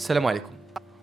السلام عليكم.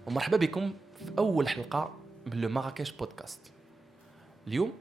ومرحبا بكم في أول حلقة من Le مراكش بودكاست. اليوم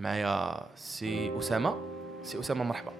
معايا سي أسامة. سي أسامة مرحبا.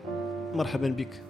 مرحبا بك.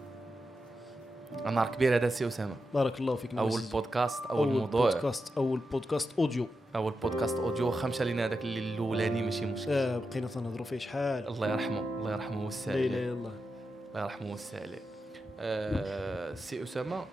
نهار كبير هذا سي أسامة. بارك الله فيك أول. بودكاست أول, أول موضوع. بودكاست أول بودكاست audio. أول بودكاست audio. خسر لينا هذاك اللي الأولاني ماشي مشكل. آه بقينا تنهضروا فيه شحال. الله يرحمه الله يرحمه ويوسع لا عليه. اله إلا الله. الله يرحمه ويوسع عليه. آه سي أسامة.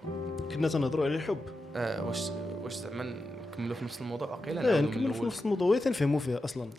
كنا تنهضروا على الحب. آه واش واش زعما نكملوا في نفس الموضوع؟ واقيلا لا نعاودوا من نكمل في؟ نفس الموضوع وين تنفهموا فيها أصلا.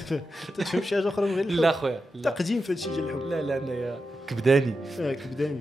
تفهم شي حاجة أخرى من غير لا الحب خويا لا. تقديم في هادشي ديال الحب. لا لا انايا كبداني. آه كبداني.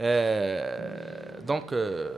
آه، donc آه،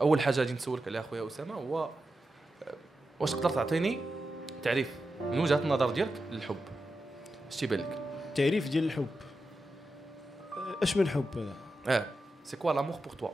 أول حاجة غادي نسولك عليها خويا أسامة هو آه، واش تقدر تعطيني تعريف من وجهة النظر ديالك للحب؟ اش تيبان لك؟ التعريف ديال الحب. اش من الحب هذا؟ آه c'est quoi l'amour pour toi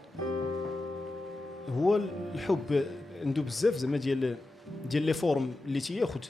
هو الحب عنده بزاف زعما ديال ديال les formes اللي تياخذ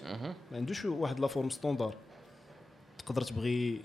ما عندوش واحد la forme standard تقدر تبغي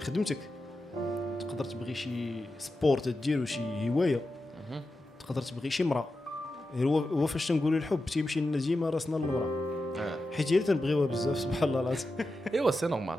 خدمتك. تقدر تبغي شي sport ديرو شي هواية. تقدر تبغي شي مراه غير هو هو فاش تنقولوا الحب تيمشي لنا ديما راسنا للمراه حيت هي اللي تنبغيوها بزاف سبحان الله العظيم. إيوا c'est normal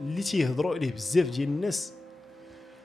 اللي تيهضروا عليه بزاف ديال الناس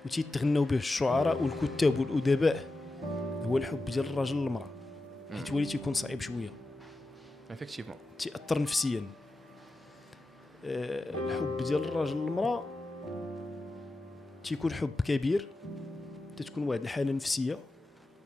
وتيتغناو به الشعراء والكتاب والادباء هو الحب ديال الراجل للمراه حيت هو اللي تيكون صعيب شوية. effectivement. تاثر نفسيا. آه، الحب ديال الراجل للمراه تيكون حب كبير تتكون واحد الحالة نفسية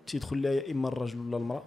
تيدخل لها يا إما الراجل ولا المرأة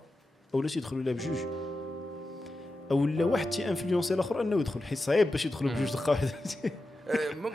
أو لا تيدخلوا لها بجوج. أو لا واحد تي influencer الآخر إنه يدخل حيت صعيب باش يدخلوا. بجوج دقة واحدة.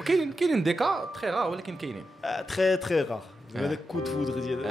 كاينين كاينين des cas très rares ولكن كاينين très très rares. هذاك coup de foudre ديال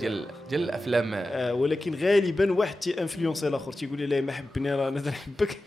ديال ديال الافلام ولكن غالبا واحد تي influencer الآخر تيقول لي لا ما حبني راه أنا تنحبك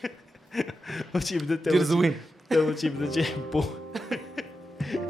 وتيبدا تا دير زوين تا هو تيبدا تيحبو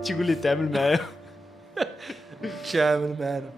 تيقول لي تعامل معايا شامل معنا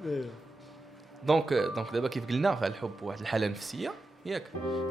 donc donc دابا كيف قلنا فالحب الحب واحد الحاله نفسيه ياك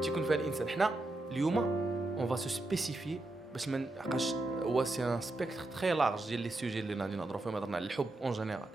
تيكون فيها الانسان حنا اليوم on va se spécifier باش ما نعقاش هو c'est un spectre très large ديال les sujets اللي غادي نهضروا فيهم هضرنا على الحب en général.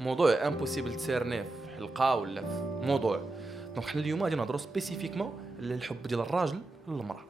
موضوع impossible ت cerner يه في حلقة ولا في موضوع. donc حنا اليوم غادي نهضروا spécifiquement على الحب ديال الراجل للمرأة.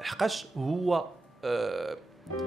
حقاش هو آه،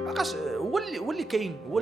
حقاش هو اللي هو اللي كاين هو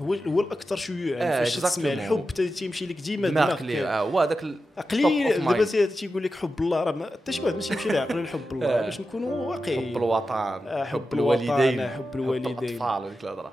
هو هو الأكثر شيوعا آه، فاش تسمع. الحب تيمشي لك ديما دماغ دماغك اللي آه، هو هذاك قليل دابا تيقول لك حب الله راه ما- حتى شي واحد ماشي يمشي له عقل الحب الله آه. باش نكونوا واقعيين. حب الوطن آه، حب حب الوالدين. حب الوالدين. الأطفال وديك الهضرة.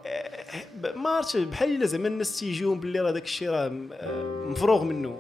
ب- ما عرفتش بحال إلا زعما الناس تيجيهم باللي راه داك الشيء راه آه، مفروغ منه.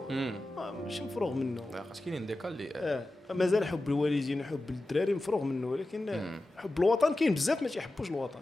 آه، ماشي مفروغ منه. خاص كاينين des cas اللي آه مازال حب الوالدين وحب الدراري مفروغ منه ولكن آه،. حب الوطن كاين بزاف ما تيحبوش الوطن.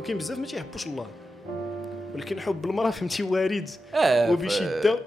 وكاين بزاف ما تيحبوش الله. ولكن حب المرأة فهمتي وارد آه وبشدة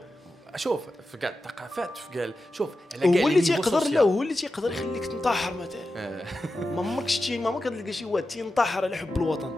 شوف في كاع الثقافات في كاع شوف على كاع هو اللي تيقدر لا. هو اللي تيقدر يخليك تنتحر مثلا آه. ما عمرك شتي ما عمرك تلقى شي واحد تينتحر على حب الوطن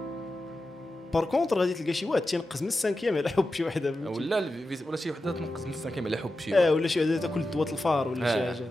par contre غادي تلقى شي واحد تينقز من ال cinquième على حب شي وحدة؟ ولا ولا شي وحدة تنقز من السنة على حب شي آه. ولا شي وحدة تاكل دوات الفار ولا شي آه. حاجة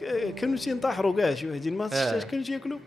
ك- كانوا تينتحروا كاع شي وحدين ما آه. كانوا تياكلوا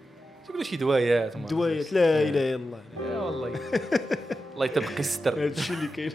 تقول شي دوايات دوايات. لا آه. إله إلا الله يا والله الله يتبقي الستر هذا الشيء اللي كاين.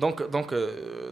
donc donc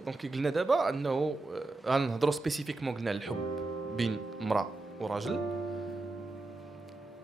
donc قلنا دابا انه غنهضروا spécifiquement قلنا الحب بين امراه وراجل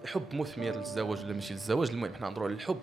حب مثمر للزواج ولا ماشي للزواج المهم حنا نهضروا على الحب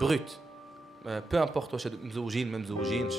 brut peu importe واش مزوجين ما مزوجينش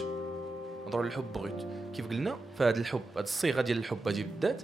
نهضروا على الحب brut كيف قلنا فهاد الحب هاد الصيغه ديال الحب هادي بالذات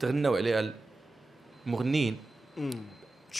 تغناو عليها المغنيين.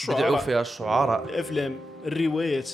بدعوا فيها الشعراء الافلام الروايات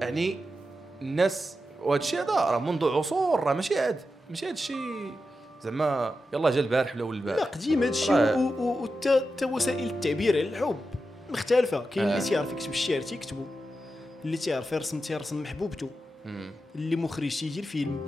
يعني الناس وهذا الشيء هذا راه منذ عصور راه ماشي هاد ماشي هاد الشيء زعما يلا جا البارح ولا ول لا البارح قديم هذا الشيء وحتى وسائل التعبير على الحب مختلفة كاين آه. اللي تيعرف يكتب الشعر تيكتبو اللي تيعرف يرسم تيرسم محبوبته. اللي مخرج تيجي الفيلم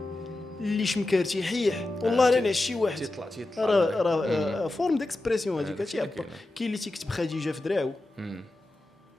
اللي شمكار تيحيح والله آه، تي- نعس شي واحد تيطلع تيطلع راه راه. آه، forme d'expression هذا هذيك اللي تيعبر كاين. اللي تيكتب خديجة في دراعو.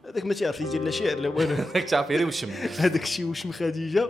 هذاك ما تيعرف يدير لا شعر لا والو. هاك تعرف يري وشم. هذاك الشيء وشم خديجة.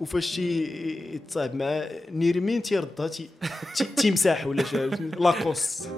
وفاش يتصاحب مع نيرمين تيردها تي تي- تيمسح ولا شي لاكوس.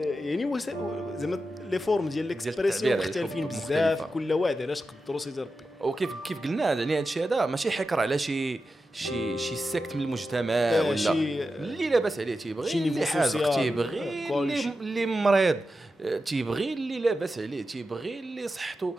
يعني وس- زعما les formes ديال l'expression مختلفين بزاف. كل واحد علاش قدروا سيدي ربي. وكيف كيف قلنا يعني هذا الشيء هذا ماشي حكر على شي شي شي secte من المجتمع آه، ولا. شي- اللي لاباس عليه تيبغي شي niveau اللي social، تيبغي آه، اللي, مريض. آه، تيبغي اللي لاباس عليه تيبغي اللي صحته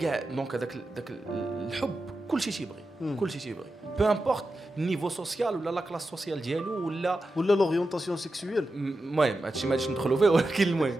كاع donc هذاك ذاك الحب كل شيء تيبغي مم. كل شيء تيبغي. peu importe ال niveau social ولا la classe sociale ديالو ولا ولا l'orientation sexuelle المهم هادشي ما غاديش ندخلوا فيه ولكن المهم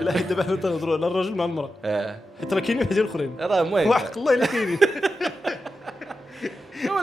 لا حيت دابا حنا تنهضروا على الراجل مع المرأة. آه. حيت راه كاينين وحدين آخرين. راه المهم. وحق الله إلا كاينين.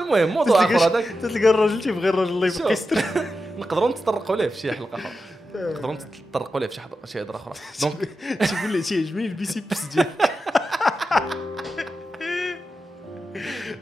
المهم موضوع آخر هذاك. تلقى الراجل تيبغي الراجل الله يبقى نقدروا نتطرقوا ليه في شي حلقة آخرى. نقدروا نتطرقوا ليه في شي شي هضره أخرى. donc تيقول لي تيعجبني البيسي بس ديالك.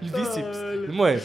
البيسيبس. المهم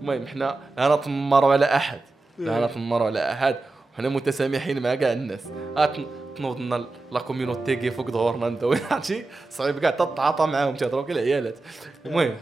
المهم حنا لا نتنمروا على أحد. لا نتنمروا على أحد. وحنا متسامحين مع كاع الناس. آه، تن- تنوض لنا لا كوميونيتي كي فوق ظهورنا ندوي هادشي صعيب كاع تتعاطى معاهم تيهضروا كي العيالات. المهم.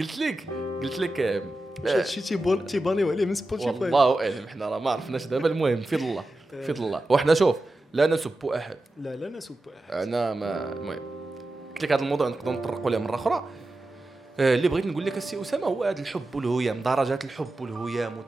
قلت لك قلت لك آه، هادشي تيبون تيبانيو عليه من سبوتيفاي والله اعلم حنا راه ما عرفناش دابا المهم في الله في الله. وحنا شوف لا نسب أحد. لا لا نسب أحد. أنا ما المهم. قلت لك هذا الموضوع نقدروا نطرقوا ليه مرة أخرى. آه، اللي بغيت نقول لك السي أسامة هو هذا الحب والهيام درجات الحب والهيام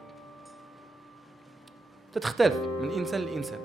تتختلف من إنسان لإنسان.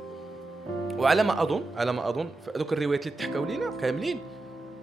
وعلى ما اظن على ما أظن في هذوك الروايات اللي تحكاو لينا كاملين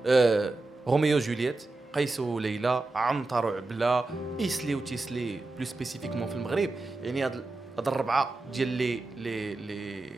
آه روميو جولييت قيس وليلى عنتر وعبله إيسلي وتيسلي plus spécifiquement في المغرب. يعني هاد هاد الربعة ديال لي لي لي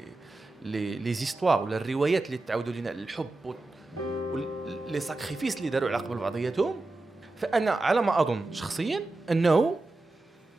لي لي زيستوار ولا الروايات اللي تعاودوا لنا على الحب les sacrifices اللي داروا على قبل بعضياتهم فأنا على ما أظن شخصيا أنه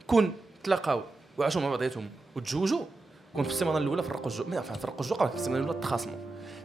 كون تلاقاو وعاشوا مع بعضياتهم وتزوجوا كون في السيمانة الأولى فرقوا الجو ما فرقوا الجو في السيمانة الأولى تخاصموا.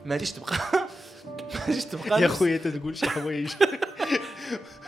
ما غاديش تبقى ما غاديش تبقى يا خويا تتقول شي حوايج.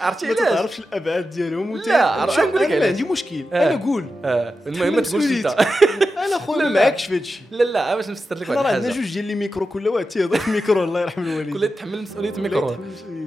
عرفتي ما علاش تعرفش الأبعاد ديالهم وانت لا، شوف نقول لك أنا علاش. عندي مشكل. آه. أنا قول. آه. المهم ما تقولش أنت. أنا خويا لا، ما. معاكش في هادشي لا لا باش نفسر لك واحد راه عندنا الحاجة جوج ديال les micros كل واحد تيهضر في الميكرو الله يرحم الوالدين. كل يتحمل مسؤولية الميكرو.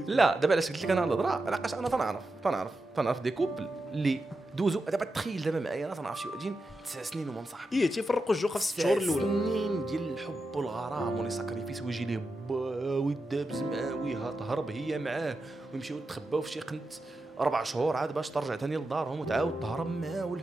لا دابا علاش قلت لك أنا الهضرة؟ لقاش أنا تنعرف؟ تنعرف. تنعرف des couples اللي دوزو. دابا تخيل دابا معايا أنا تنعرف شي واحدين تسع سنين وما مصاحب. إيه تيفرقوا الجوقة في شهور الأولى. سنين ديال الحب والغرام و les sacrifices ويجي ليه با ويدابز معاه ويهرب هي معاه ويمشيو يتخباو في شي قنت أربع شهور عاد باش ترجع ثاني لدارهم وتعاود تهرب معاه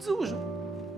تزوجوا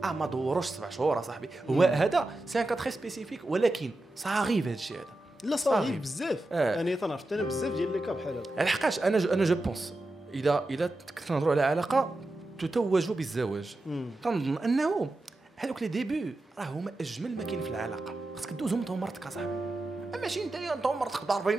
آه ما دوروش سبع شهور أصاحبي. هو هذا c'est un cas très spécifique ولكن صغير هذا الشيء هذا. لا صغير. بزاف. آه. أنا تنعرف أنا بزاف ديال les cas بحال هذا. على حقاش أنا je أنا je pense. إذا إذا نهضروا على علاقة تتوج بالزواج. مم. تنظن أنه هذوك les débuts راه هما أجمل ما كاين في العلاقة. خاصك دوزهم انت ومرتك اصاحبي ماشي أنت أنت ومرتك ضاربين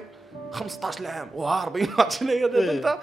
15 عام وهاربين شنو هي دابا أنت؟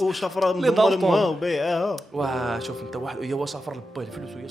وشفره دالطون. لامها وبايعاها واه شوف أنت واحد هي سافر لباه الفلوس وهي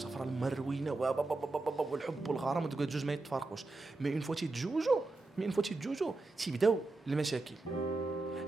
با- با- والحب والغرام الجوج ما يتفارقوش. مي اون فوا تيتزوجوا مي اون فوا تيتزوجوا تيبداو المشاكل.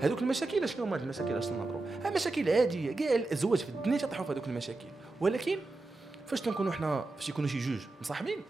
هذوك المشاكل شنو هما هاد المشاكل اش نهضروا ها مشاكل عادية كاع الازواج في الدنيا تطيحوا في هذوك المشاكل. ولكن فاش تنكونوا حنا فاش يكونوا شي جوج مصاحبين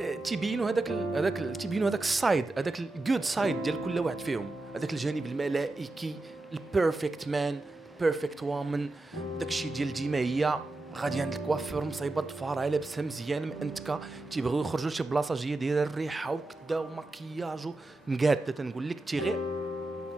آه، تيبينوا هذاك هذاك تيبينوا هذاك ال side هذاك ال good side ديال كل واحد فيهم. هذاك الجانب الملائكي ال perfect man perfect woman داك الشيء ديال ديما هي غادي عند الكوافير مصايبه ضفارها لابسه مزيان مأنتكه تيبغيو يخرجوا لشي بلاصة جاية دايره الريحة وكدا ومكياج ومقاده تنقول لك tirée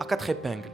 à quatre épingles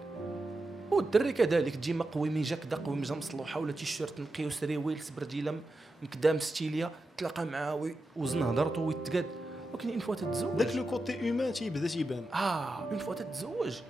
والدري كذلك ديما جا كدا جا مصلوحة ولا تيشيرت نقي وسريويل سبرديله مكدا مستيلية. تلاقى معاه وزن هضرته ويتقاد ولكن une fois تتزوج داك le côté humain تيبدا تيبان. آه une fois تتزوج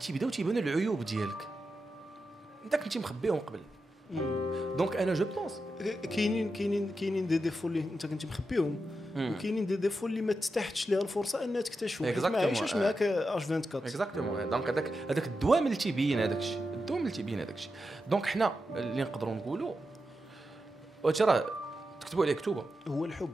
تيبداو تيبانوا العيوب ديالك. انت كنتي مخبيهم قبل. donc أنا je pense كاينين كاينين كاينين دي ديفو اللي انت كنتي مخبيهم وكاينين دي ديفو اللي ما تستحتش ليها الفرصه انها تكتشفوا حيت ما. عايشاش معاك H 24 exactement donc هذاك هذاك الدوام اللي تيبين هذاك الشيء الدوام اللي تيبين هذاك الشيء donc حنا اللي نقدروا نقولوا وهادشي راه تكتبوا عليه كتوبه هو الحب.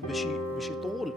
باش باش يطول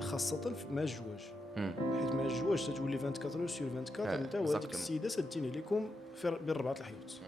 خاصه في- مع الزواج. حيت مع الزواج تتولي 24 sur 24 آه، أنت وهذيك. السيدة سادين عليكم في بين ربعة الحيوت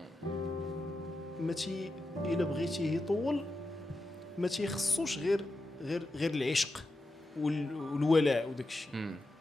ما تي إلا بغيتيه يطول ما تيخصوش غير غير غير العشق وال- والولاء وداك الشيء.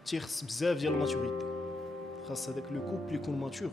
تيخص بزاف ديال ال maturité. خاص هذاك le couple يكون mature.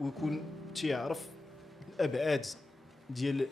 ويكون تيعرف الأبعاد ديال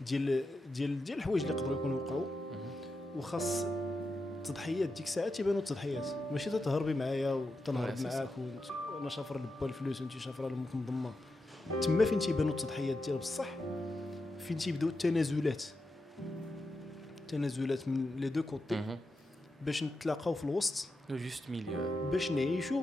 ديال ديال ديال الحوايج اللي يقدروا يكونوا وقعوا. وخاص التضحيات ديك الساعة تيبانوا التضحيات. ماشي تتهربي معايا وتنهرب c'est معاك وأنا شافر لبا الفلوس وانت شافرة لامك منضمه تما فين تيبانوا التضحيات ديال بصح؟ فين تيبداو التنازلات؟ التنازلات من les deux côtés. باش نتلاقاو في الوسط. le juste milieu باش نعيشوا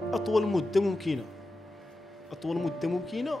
أطول مدة ممكنة. أطول مدة ممكنة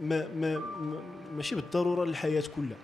ما ما ما- ماشي بالضرورة للحياة كلها.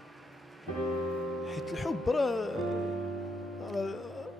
حيت الحب راه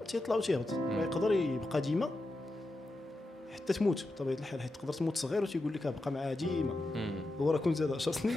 تيطلع وتيهبط يقدر يبقى ديما حتى تموت. بطبيعه الحال حيت تقدر تموت صغير وتيقول لك ابقى معاه ديما. هو راه كنت زاد 10 سنين.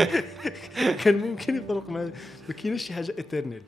كان ممكن يفرق معاه. ما كايناش شي حاجة éternel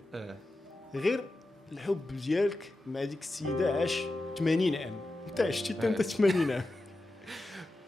غير الحب ديالك مع ديك السيدة عاش 80 عام. انت عشتي حتى انت 80 عام.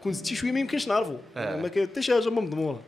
كون زدتي شوية ما يمكنش نعرفوا آه. ما كاين حتى شي حاجة مضمونة.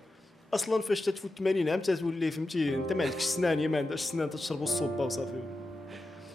أصلا فاش تتفوت 80 عام تتولي فهمتي؟ أنت ما عندكش سنان يا ما عندكش سنان تشربوا الصوبة وصافي.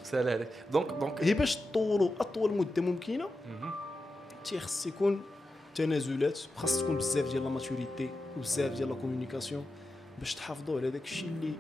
سهل هذاك donc donc هي باش تطولوا أطول مدة ممكنة تيخص يكون تنازلات وخاص تكون بزاف ديال la maturité وبزاف ديال la communication باش تحافظوا على داك الشيء اللي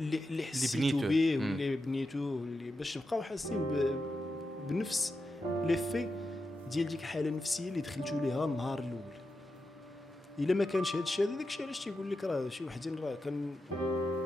اللي اللي حسيتو. به. واللي بنيتو واللي باش تبقاو حاسين بنفس l'effet ديال ديك الحالة النفسية اللي دخلتوا ليها النهار الأول. إلا ما كانش هذا الشيء هذا داك الشيء علاش تيقول لك راه شي وحدين راه كان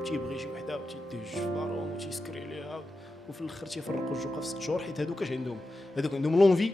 تيبغي شي وحدة وتيدق في دارهم وتي sacrifier عليها وفي الآخر تيفرقوا الجوقه في ست شهور حيت هذوك اش عندهم؟ هذوك عندهم l'envie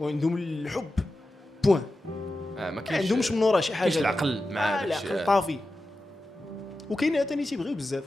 وعندهم الحب. point ما ما كاينش عندهمش من وراه شي حاجة. العقل مع آه. العقل طافي. وكاين عاوتاني تيبغيو بزاف.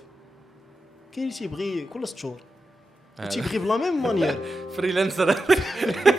كاين اللي تيبغي كل ست شهور. آه. تيبغي de la même manière. freelancer.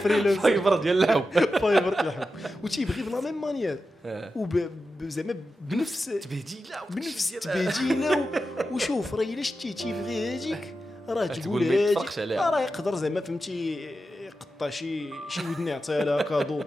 freelance Fiverr ديال الحب Fiverr الحب وتيبغي de la même manière. آه. وب ب- زعما بنفس تبهديله بنفس تبهديله وشوف راه إلا شتي تيبغي هذيك راه تقول هذيك راه يقدر زعما فهمتي يقطع شي شي ودن يعطيها لها كادو.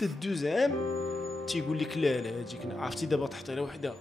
تدوز عام تيقول لك لا لا هذيك عرفتي دابا طحت على وحده.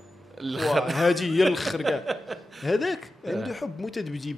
هذه هي الآخر كاع هذاك عنده حب متذبذب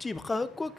تيبقى هكاك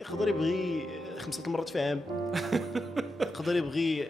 يقدر يبغي خمسة المرات في عام. يقدر يبغي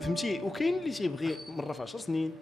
فهمتي؟ وكاين اللي تيبغي مرة في 10 سنين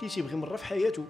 كاين تيبغي مرة في حياته.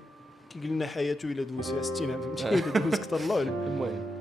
كيقول لنا حياته إلا دوز فيها 60 عام فهمتي؟ إلا دوز أكثر الله اعلم المهم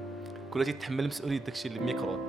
كل تيتحمل مسؤولية داكشي اللي الميكرو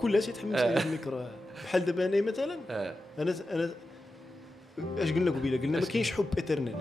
كلها تيتحمل آه. فيها الميكرو. بحال دابا أنا مثلا أنا أنا أش قلنا قبيلة؟ قلنا ما كاينش حب éternel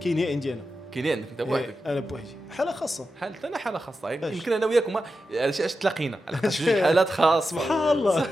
كاين هي عندي أنا. كاين عندك أنت بوحدك. إيه، أنا بوحدي. حالة خاصة. حالة أنا حالة خاصة. أش. يمكن أنا وياك علاش علاش تلاقينا؟ جوج حالات خاصة. سبحان الله.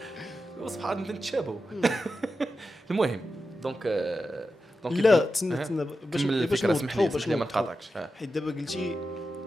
سبحان الله نتشابهوا المهم donc donc لا تسنى. تسنى باش باش الفكرة اسمح لي اسمح لي ما. نقاطعكش. حيت دابا قلتي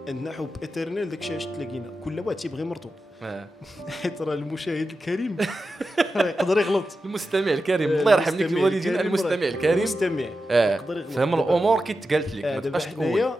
عندنا حب éternel داكشي علاش تلاقينا. كل واحد تيبغي مرتو. آه. حيت راه المشاهد الكريم. يقدر يغلط. المستمع الكريم. الله يرحم لك المستمع الوالدين المستمع الكريم. المستمع. آه يقدر يغلط. فهم الأمور كي تقالت لك. آه، ما تبقاش تقول.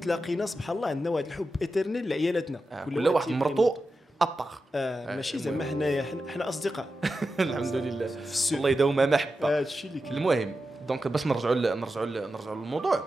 تلاقينا سبحان الله عندنا واحد الحب éternel لعيالاتنا. آه، كل واحد مرتو. à part آه ماشي. زعما حنايا حنا- أصدقاء. الحمد لله. الله يداومها محبة. هذا الشيء اللي المهم donc باش نرجعوا نرجعوا نرجعوا للموضوع.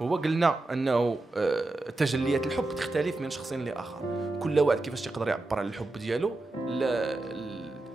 هو قلنا أنه آه، تجليات الحب تختلف من شخص لآخر. كل واحد كيفاش يقدر يعبر على الحب ديالو؟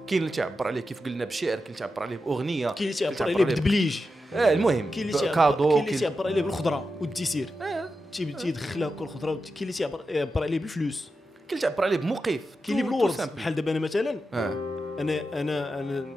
كاين اللي تعبر عليه كيف قلنا بشعر كاين اللي تعبر عليه بأغنية كاين اللي تيعبر عليه بدبليج. آه المهم كاين اللي cadeau كاين اللي تيعبر عليه بالخضرة وال dessert آه، تي- تيدخلها كل خضره كاين اللي تيعبر يعبر عليه بالفلوس. كاين اللي تعبر عليه بموقف كاين اللي بالورد. بحال دابا أنا مثلا آه. أنا أنا أنا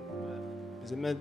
زعما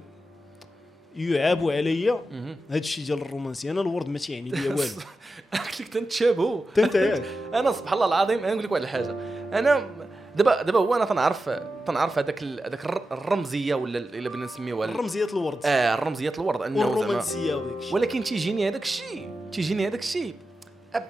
يعاب عليا. هذا الشيء ديال الرومانسي. أنا الورد ما تيعني ليا والو. قلت لك تنتشابهوا أنا سبحان الله العظيم أنا نقول لك واحد الحاجة. أنا دابا دابا هو أنا تنعرف تنعرف هذاك هذاك الر- الرمزية ولا ال- إلا بغينا نسميوها ال- الرمزيه الورد. آه الرمزيه الورد. أنه زعما والرومانسية وداك الشيء ولكن تيجيني هذاك الشيء. تيجيني هذاك الشيء.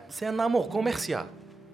c'est un amour commercial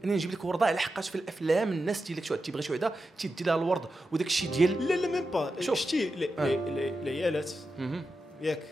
أنا نجيب لك ورده على حقاش في الأفلام. الناس تيقول لك شو تيبغي شي وحدة تيدي لها الورد. وداك الشيء ديال لا لا même pas شوف. شتي ال-. ال- ال- العيالات. ياك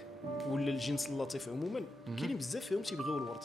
ولا الجنس اللطيف عموما كاينين بزاف فيهم تيبغيو الورد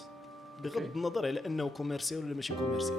بغض. النظر على أنه commercial ولا ماشي commercial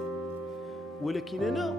ولكن أنا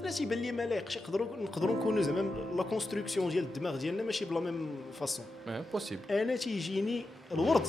أنا تيبان لي ما لايقش يقدروا نقدروا نكونوا زعما la construction ديال الدماغ ديالنا ماشي de la même façon possible أنا تيجيني الورد.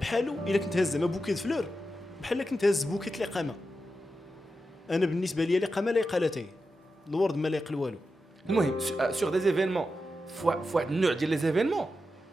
بحالو إلا كنت هاز زعما bouquet de fleurs بحال كنت هاز bouquet ديال الإقامة أنا بالنسبة لي الإقامة لايقة لاتاي الورد ما لايق لوالو. المهم sur des événements في واحد النوع ديال les événements.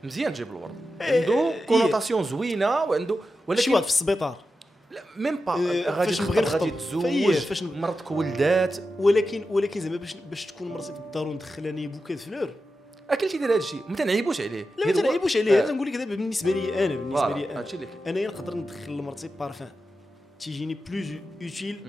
مزيان تجيب الورد. إيه، عنده إيه. connotation زوينة وعنده شي واحد في السبيطار. لا même pas. إيه، غادي تخطب غادي. تزوج فاش مرتك ولدات ولكن ولكن زعما باش باش تكون مرتي في الدار وندخل أنا bouquet fleurs أكلتي دير هذا الشيء ما تنعيبوش عليه. لا ما تنعيبوش عليه. آه. أنا نقول لك دابا بالنسبة لي أنا بالنسبة لي أنا. أنايا نقدر ندخل لمرتي بارفان. تيجيني plus utile.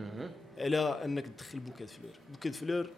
على أنك تدخل bouquet fleurs bouquet fleurs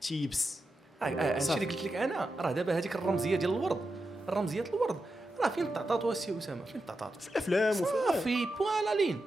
تيبس آه، آه، هادشي صافي. اللي قلت لك أنا؟ راه دابا هذيك الرمزية ديال الورد. الرمزية ديال الورد. راه فين تعطاتو السي أسامة؟ فين تعطاتو في الأفلام وفي صافي point à la ligne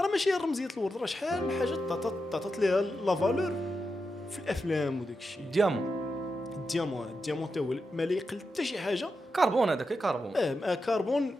راه ماشي رمزيه الورد راه شحال من حاجة تعطات تعطات ليها la valeur في الأفلام وداك الشيء. diamant ال diamant ال diamant تا هو ما لايق لحتى شي حاجة. كربون هذاك كربون. آه كربون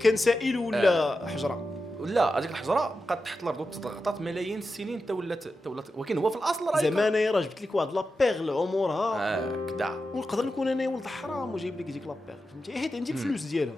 كان سائل ولا حجرة؟ لا هذيك الحجرة بقات تحت الأرض وتضغطات ملايين السنين تا ولات ولات ولكن هو في الأصل راه زعما انايا راه جبت لك واحد la perle عمرها. آه كدا. ونقدر نكون أنا ولد حرام وجايب لك ديك la perle فهمتي؟ حيت عندي الفلوس ديالها.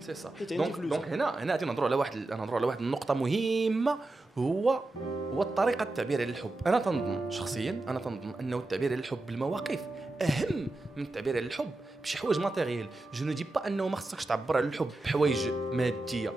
si عندي donc. donc هنا هنا غادي نهضروا على واحد نهضروا على واحد النقطة مهمة هو هو الطريقة التعبير على الحب. أنا تنظن شخصيا أنا تنظن أنه التعبير على الحب بالمواقف أهم من التعبير على الحب بشي حوايج matériels. je ne dis pas أنه ما خصكش تعبر على الحب بحوايج مادية.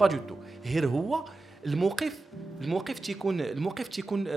pas du tout غير هو الموقف الموقف تيكون الموقف تيكون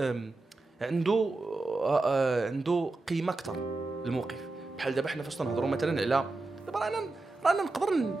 عنده عنده قيمة أكثر الموقف. بحال دابا حنا فاش تنهضروا مثلا على دابا رانا رانا نقدر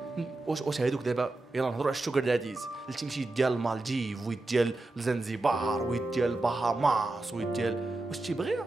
واش واش هادوك دابا يلا نهضروا على ال sugar daddies اللي تيمشي ديال المالديف ويد ديال زنزبار ويد ديال البهاماس ويد ديال واش تيبغيها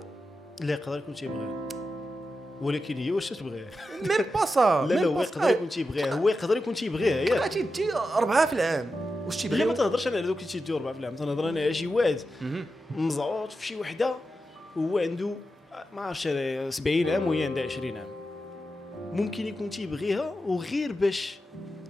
لا يقدر يكون تيبغيها ولكن هي واش تبغيها même pas ça لا لا هو يقدر يكون تيبغيها هو يقدر يكون تيبغيها ياك. تجي أربعة في العام. واش لا ما تيبغي تهضرش أنا على دوك اللي تيديو ربع في العام. تنهضر أنا على شي واحد. مهم. مزعوط في شي وحدة وهو عنده ما عرفتش أنا 70 عام وهي عندها 20 عام. ممكن يكون تيبغيها وغير باش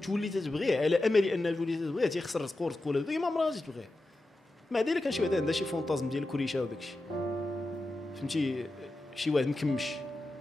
تولي تتبغيه على أمل انها تولي تتبغيه تيخسر رزقه ورزقه ولا ديما مرة تتبغيه مع ذلك كان شي واحد عندها شي fantasme ديال الكوريشه وداك الشيء. فهمتي؟ شي واحد مكمش.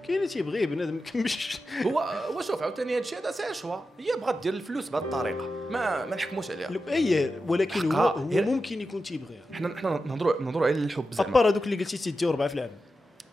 كاين اللي تيبغيه بنادم مكمش هو هو شوف عاوتاني هادشي هذا ses choix. هي بغات دير الفلوس بهذه الطريقة. ما ما نحكموش عليها. اي ولكن هو. هو ممكن يكون تيبغيها حنا حنا نهضروا نهضروا على الحب زعما. à part هذوك اللي قلتي تيديو ربعة في العام.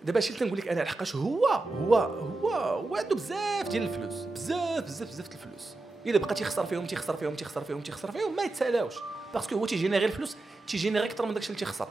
دابا هادشي اللي تنقول لك أنا لحقاش هو هو هو هو عنده بزاف ديال الفلوس. بزاف بزاف بزاف د الفلوس. الا بقى تيخسر فيهم تيخسر فيهم تيخسر فيهم تيخسر فيهم ما يتسالاوش. parce que هو تي générer الفلوس تي générer أكثر من داكشي اللي تيخسر.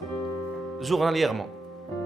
journalièrement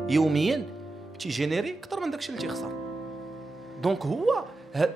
يوميا تي générer أكثر من داكشي اللي تيخسر. donc هو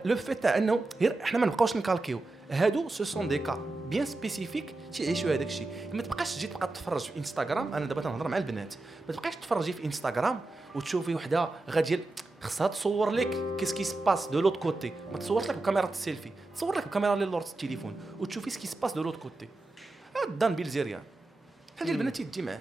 le fait تاع أنه غير إحنا ما نبقاوش نكالكيو. هادو ce sont des cas bien spécifiques تيعيشوا هذاك الشيء. ما تبقاش تجي تبقى تفرج في انستغرام أنا دابا تنهضر مع البنات. ما تبقاش تفرجي في انستغرام وتشوفي وحدة غادية خصها تصور لك qu'est-ce qui se passe de l'autre côté ما تصورش لك بكاميرا السيلفي. تصور لك بكاميرا اللي لور التليفون وتشوفي ce qui se passe de l'autre côté Dan Bilzerian. بحال البنات تيدي معاه.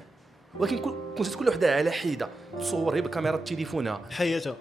ولكن كل كنت كل وحدة على حيدة. تصور هي بكاميرا تليفونها حياتها.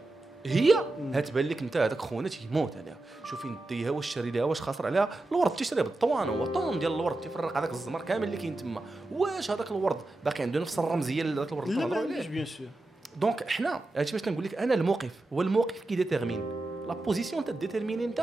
هي؟ هتبان لك انت هذاك خونا تيموت عليها. شوفي نديها واش شاري لها واش خاسر عليها. الورد تيشري بال tonne هو tonne ديال الورد. تيفرق هذاك الزمر كامل اللي كاين تما. واش هذاك الورد؟ باقي عنده نفس الرمزيه اللي هذاك الورد. لا mais bien sûr donc حنا هادشي باش تنقول لك أنا الموقف هو الموقف qui détermine la position ت déterminer انت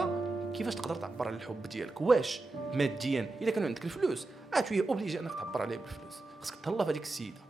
كيفاش تقدر تعبر على الحب ديالك. واش؟ ماديا. الا كانوا عندك الفلوس آه t'es obligé أنك تعبر عليه بالفلوس. خاصك تهلا في هذيك السيدة.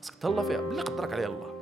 خاصك تهلا فيها باللي قدرك عليها الله.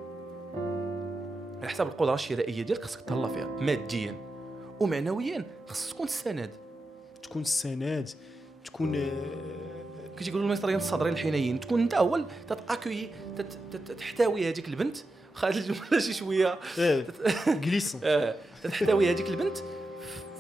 على حساب القدرة الشرائية ديالك خاصك تهلا فيها ماديا ومعنويا. خاص تكون السند تكون السند تكون آه، كي تيقولوا المصريين الصدرين الحنين تكون أنت هو تتاكوي تت- تت- تحتوي هذيك البنت. خا هاد الجمله شي شوية آه، glissante آه، تحتوي هذيك البنت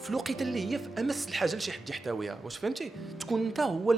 في الوقيته اللي هي في أمس الحاجة لشي حد يحتويها. واش فهمتي؟ تكون أنت هو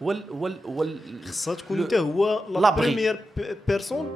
ال هو ال هو ال هو ال- خصها تكون انت هو لا. première personne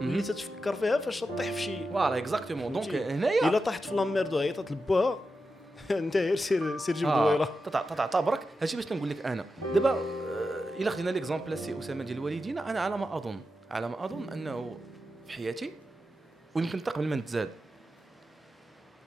اللي. تتفكر فيها فاش تطيح في شي. voilà exactement donc؟ هنايا إلا طاحت في la merde وعيطت لباها انت غير سير سير جيب آه، دويله تتعتبرك هادشي باش نقول لك أنا. دابا آه، إلا خدينا l'exemple سي اسامه ديال والدينا أنا على ما اظن على ما أظن أنه في حياتي ويمكن حتى قبل ما نتزاد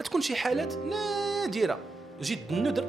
تكون شي حالات نادرة. جد الندر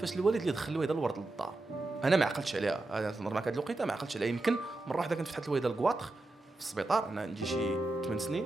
فاش الوالد اللي دخل الوالده الورد للدار أنا ما عقلتش عليها. أنا تنهضر معك هاد الوقيتة ما عقلتش عليها. يمكن مرة واحدة كنت فتحت الوالدة ال goitre في السبيطار. أنا عندي شي 8 سنين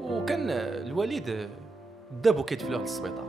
وكان الوالد دا bouquet fleurs للسبيطار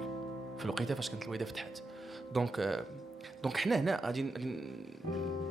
في الوقيتة فاش كانت الوالدة فتحت. donc donc حنا هنا غادي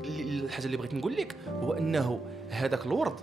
الحاجة اللي بغيت نقول لك هو أنه هذاك الورد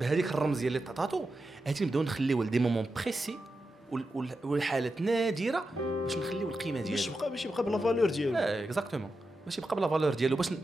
بهذيك الرمزية اللي تعطاتو غادي نبداو نخليوه ل des moments précis وال- وال- والحالات نادرة باش نخليو القيمة باش ديالو يبقى باش يبقى بلا valeur ديالو. آه exactement. باش يبقى بلا valeur ديالو باش ن-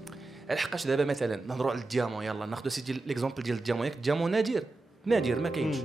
على حقاش دابا مثلا نهضروا على ال diamant يلا ناخذ سيدي l'exemple ديال ال diamant ياك ال diamant نادر نادر ما كاينش.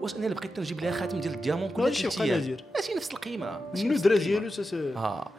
واش أنا اللي بقيت نجيب لها خاتم ديال ال diamant كل ماشي ثلاث يبقى أيام نادر. ماشي نفس القيمة ماشي الندرة. ديالو آه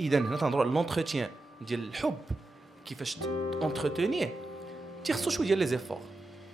اذا هنا تنهضروا على l'entretien ديال الحب كيفاش entretenir ه تيخصو شوية ديال les efforts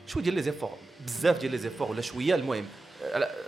شوية ديال les efforts بزاف ديال les efforts ولا شوية المهم.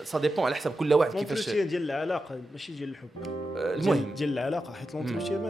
ça dépend على حسب كل واحد كيفاش l'entretien ديال العلاقة ماشي ديال الحب. آه، المهم. ديال العلاقة حيت l'entretien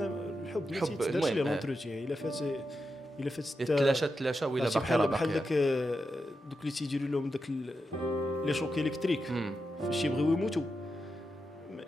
الحب. ما الحب، تيتدارش ليه آه. l'entretien إلا فات إلا فات تلاشى تلاشى ولا باقي راه بحال بحال داك آه، دوك اللي تيديروا لهم داك les chocs électriques. فاش يبغيو يموتوا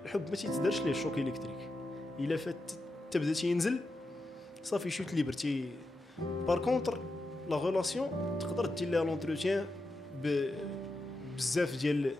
الحب ما تيتدارش ليه ال choc électrique. إلا فات تبدا تينزل صافي chute libre et par contre la relation تقدر دير لها l'entretien بزاف ديال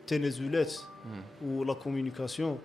التنازلات. و la communication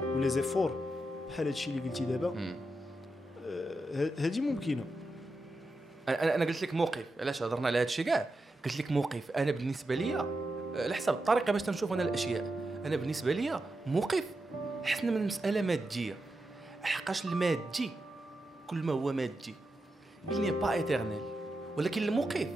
و les efforts بحال هادشي اللي قلتي دابا. مم. آه، هادي ممكنة. أنا أنا أنا قلت لك موقف. علاش هضرنا على هذا الشيء كاع؟ قلت لك موقف. أنا بالنسبة لي آه، على حسب الطريقة باش تنشوف أنا الأشياء. أنا بالنسبة لي موقف حسن من مساله مادية. حقاش المادي كل ما هو مادي il n'est pas éternel. ولكن الموقف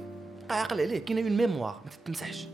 بقى عاقل عليه. كاينة une mémoire ما تتمسحش.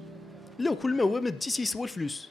لا وكل ما هو مادي تيسوى الفلوس.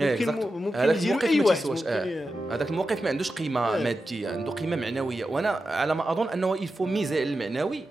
ممكن exact. ممكن هذاك يديروا الموقف أي ما تيسواش، ممكن آه. ي- هذاك الموقف ما عندوش قيمة إيه. مادية عنده قيمة معنوية وأنا على ما أظن أنه il faut miser المعنوي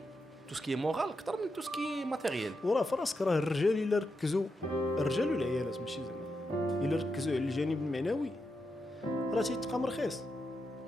tout ce qui moral أكثر من tout ce qui matériel وراه في راسك راه الرجال إلا ركزوا الرجال والعيالات ماشي زعما إلا ركزوا على الجانب المعنوي راه تيتقام رخيص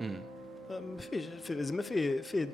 آه، ما فيهش في- زعما فيه فيه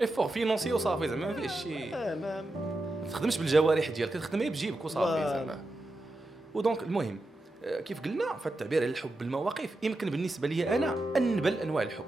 effort financier وصافي زعما ما فيهش شي آه ما تخدمش بالجوارح ديالك تخدم غير بجيبك وصافي voilà. زعما و donc المهم آه، كيف قلنا فالتعبير على الحب بالمواقف. يمكن بالنسبة لي أنا أنبل أنواع الحب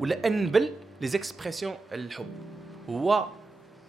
ولا أنبل les expressions على الحب. هو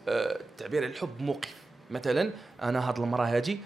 آه، التعبير على الحب موقف. مثلا أنا هاد المراه هادي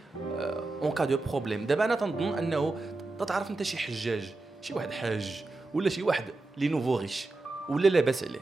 en cas de problème دابا أنا تنظن أنه تعرف أنت شي حجاج شي واحد حاج ولا شي واحد les nouveaux riches ولا لاباس عليه.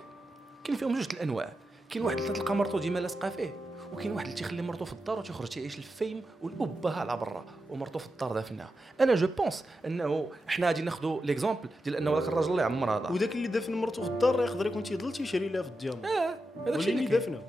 كاين فيهم جوج الأنواع. كاين واحد تلقى مرتو ديما لاصقة فيه. وكاين واحد اللي تيخلي مرتو في الدار وتيخرج تيعيش الفيم والابه على برا ومرتو في الدار دافنها أنا je pense أنه حنا غادي ناخذوا l'exemple ديال أنه ذاك الراجل اللي عمر هذا. وداك اللي دافن مرته في الدار يقدر يكون تيضل تيشري لها في ال diamant. آه هذاك الشيء اللي. دافنه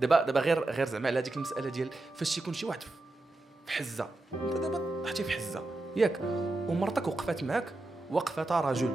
دابا دابا غير غير زعما على هذيك المسألة ديال فاش تيكون شي واحد في حزة. انت دابا طحتي في حزة. ياك ومرتك وقفات معاك وقفة رجل.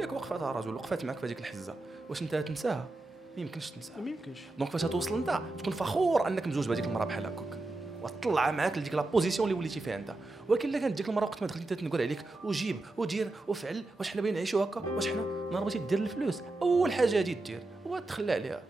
ياك وقفة رجل وقفات معاك في هذيك الحزة. واش انت تنساها؟ ما يمكنش تنساها ما يمكنش. donc فاش توصل انت تكون فخور أنك مزوج بهذيك المرأة بحال هكاك. وتطلع معاك لديك la position اللي وليتي فيها أنت. ولكن إلا كانت ديك المرأة وقت ما دخلتي انت تنقول عليك وجيب ودير وفعل واش حنا باغيين نعيشوا هكا واش حنا نهار بغيتي دير الفلوس. أول حاجة غادي دير هو تخلى عليها.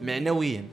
معنويا.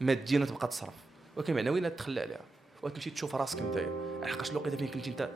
ماديا تبقى تصرف. ولكن معنويا تخلى عليها. وتمشي تشوف راسك أنت لحقاش الوقيته فين كنتي أنت؟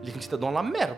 اللي كنتي أنت dans la merde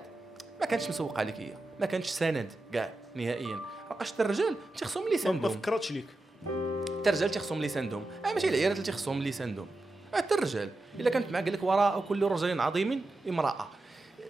ما كانتش مسوقة عليك هي. ما كانتش سند كاع نهائيا. لحقاش حتى الرجال تيخصهم اللي ما فكرتش ليك. حتى الرجال تيخصهم اللي يساندهم آه ماشي العيالات اللي تيخصهم اللي يساندهم آه حتى الرجال. إلا كانت معاه قال لك وراء كل رجل عظيم امرأة.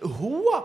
هو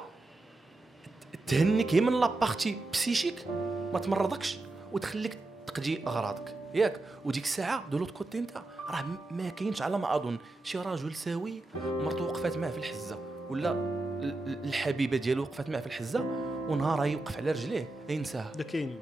تهنيك هي من la partie psychique ما تمرضكش وتخليك تقضي أغراضك. ياك. وديك الساعة de l'autre côté انت راه ما كاينش على ما أظن شي راجل سوي مرته وقفات معاه في الحزة ولا ال- ال- الحبيبة ديالو وقفات معاه في الحزة. ونهار يوقف على رجليه ينساها. دا كاينين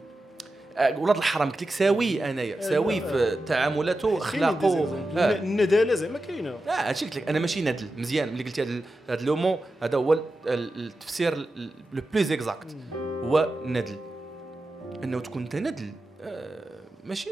آه، ولاد الحرام قلت لك ساوي أنايا ساوي في تعاملاته أخلاقه. آه. النداله زعما كاينة. لا هادشي قلت لك أنا ماشي ندل مزيان ملي قلتي هذا هذا le mot هذا هو ال- ال- التفسير le plus exact هو الندل أنه تكون أنت ندل آه، ماشي.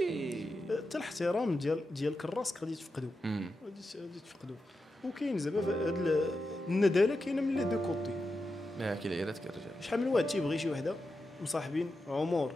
حتى الاحترام ديال ديالك لراسك غادي تفقدو. غادي تفقدو. وكاين زعما هاد ال- الندالة كاينة من les deux côtés. ما كاين عيالات كالرجال شحال من واحد تيبغي شي وحدة مصاحبين عمر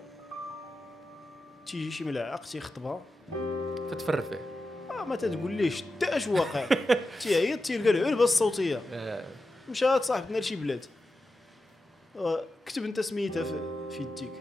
تيجي شي ملعق تيخطبها. تتفرج فيه. آه ما تتقوليش حتى اش واقع؟ تيعيط تيلقى العلبه الصوتية. آه، مشات صاحبتنا لشي بلاد. آه، كتب انت سميتها في, في يديك.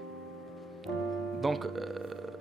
donc آه،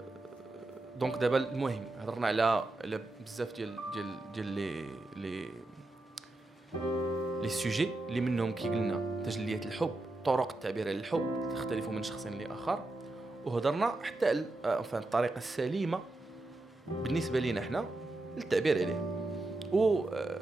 donc دابا المهم هضرنا على على بزاف ديال ديال ديال لي لي لي سوجي اللي منهم كي قلنا تجليات الحب طرق التعبير على الحب تختلف من شخص لآخر. وهضرنا حتى على آه، الطريقة السليمة بالنسبة لنا حنا للتعبير عليه. و آه،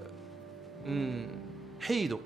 نحيدو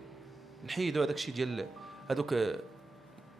نحيدو هذاك الشيء ديال هذوك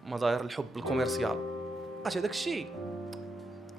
مظاهر الحب ال commercial. بقاش هذاك الشيء؟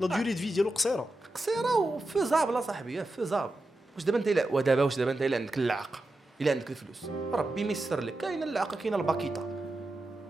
la durée de vie ديالو قصيرة قصيره و faisable أصاحبي faisable. واش دابا أنت ودابا واش دابا أنت عندك اللعاقه الا عندك الفلوس ربي ميسر لك. كاينة اللعاقه كاينة الباكيطة.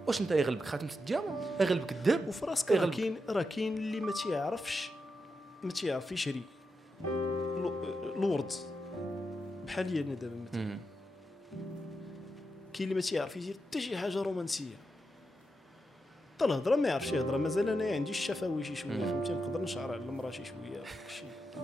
واش أنت يغلبك؟ خاتم ال diamant يغلبك الذهب وفي راسك راه. كاين راه كاين اللي ما تيعرفش ما تيعرف يشري لو- الورد بحال لي أنا دابا مثلا. كاين اللي ما تيعرف يدير حتى شي حاجة رومانسية. حتى الهضرة ما يعرفش يهضر. مازال أنا عندي الشفوي شي شوية. فهمتي؟ نقدر نشعر على المرأة شي شوية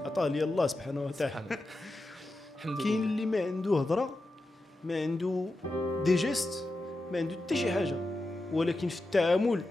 عطاه لي الله سبحانه وتعالى. كاين اللي ما عنده هضرة ما عنده دي جيست ما عنده حتى شي حاجة. ولكن في التعامل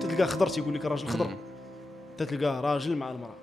تلقاه خضر تيقول لك راجل خضر. تتلقاه راجل مع المرأة.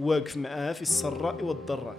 واقف معاها في السراء والضراء.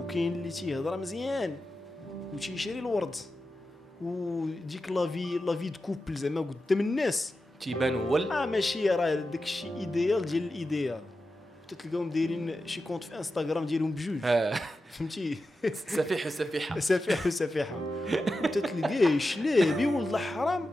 وكاين اللي تيهضر مزيان. وتيشري الورد. وديك la vie la vie de couple زعما قدام الناس. تيبان هو آه ماشي راه داك الشيء idéal ديال ال idéal تتلقاهم دايرين شي compte في انستغرام ديالهم بجوج. آه. فهمتي؟ سفيح وسفيحه سفيح وسفيحه وتتلقاه شلابي ولد الحرام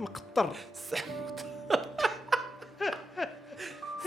مقطر.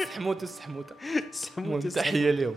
سحموته سحموته سموت تحيه لهم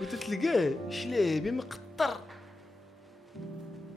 وتتلقاه شلابي مقطر.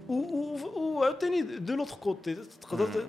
وعاوتاني دو لوتر كوتي تقدر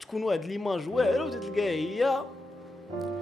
تكون واحد ليماج واعرة وتتلقاها هي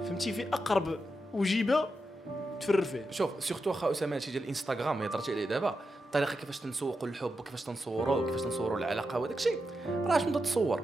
فهمتي في أقرب وجيبه تفرر فيه شوف surtout واخا أسامة هادشي ديال الانستغرام اللي هضرتي عليه دابا. الطريقة كيفاش تنسوقوا الحب وكيفاش تنصوروا وكيفاش تنصوروا العلاقة وهذاك الشيء. راه شنو تصور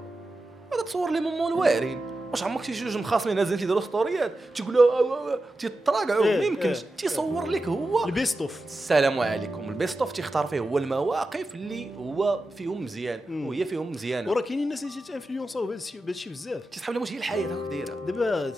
تصور les moments واعرين واش عمرك شي جوج مخاصمين نازلين تيديروا ستوريات تيقول له تيتراجعوا إيه، ما يمكنش. إيه. تيصور لك هو. ال best of السلام عليكم. ال best of تيختار فيه هو المواقف اللي هو فيهم مزيان. وهي فيهم مزيانة. وراه كاينين الناس اللي تيت influencer او بهذا الشيء بزاف تيسحب لهم واش هي الحياة هاك دايرة. دابا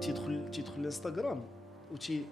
تيدخل تيدخل الانستغرام وتي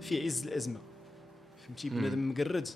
في عز الأزمة. فهمتي. بنادم مقرد.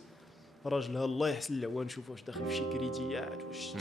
راجل ها الله يحسن العوان نشوف واش داخل في شي كريديات واش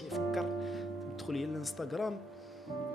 تيفكر. تدخل هي الانستغرام.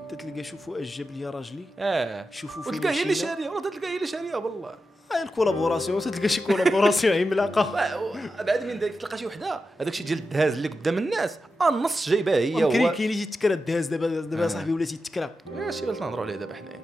تتلقى شوفوا اش جاب لي راجلي. آه. شوفوا فين وتلقى هي اللي. شاريه والله تلقى هي اللي شاريه والله. هاي ال collaboration تلقى شي collaboration عملاقه بعد من ذلك تلقى شي وحدة. هذاك الشيء ديال الدهاز اللي قدام الناس. آه، النص جايبها هي هو كاين اللي تيتكرا الدهاز دابا دابا آه. صاحبي ولا تيتكرا ماشي اللي تنهضروا عليه دابا حنايا.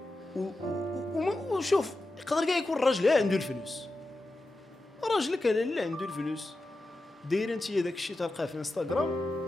وشوف يقدر كاع يكون الراجل عنده الفلوس. راجلك هذا اللي عنده الفلوس. داير انت داك الشيء تلقاه في انستغرام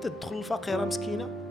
تدخل الفقيرة مسكينة.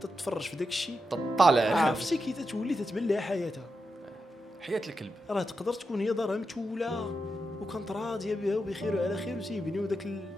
تتفرج في داك الشيء تطالع. عرفتي كي تتولي تتبان لها حياتها. حياة الكلب. راه تقدر تكون هي دارها متوله وكانت راضية بها وبخير وعلى خير وتيبنيو داك ال-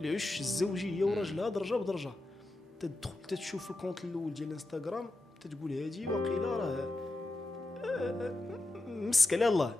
العش الزوجية وراجلها درجه بدرجة. تدخل تتشوف ال compte الأول ديال الإنستغرام تتقول هادي واقيلا راه آه، مسك على الله.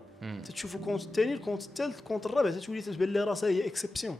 تتشوف ال compte الثاني ال compte الثالث ال compte الرابع تتولي تتبان لها راسها هي exception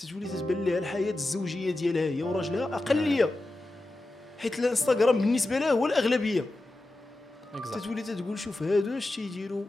تتولي تتبان لها الحياة الزوجية ديالها هي وراجلها أقلية. حيت الانستغرام بالنسبة لها هو الأغلبية. تتولي تتقول شوف هادو اش تيديروا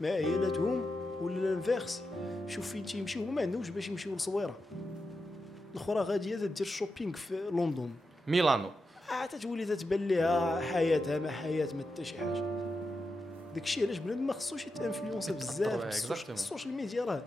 مع عيالاتهم ولا l'inverse. شوف فين تيمشيو هما ما عندهمش باش يمشيو لصويرة. الأخرى غادية تدير shopping في لندن. ميلانو. آه تتولي تتبان لها حياتها ما حياة ما حتى شي حاجة. داكشي علاش بنادم ما خصوش يت influença بزاف. ال social media راه.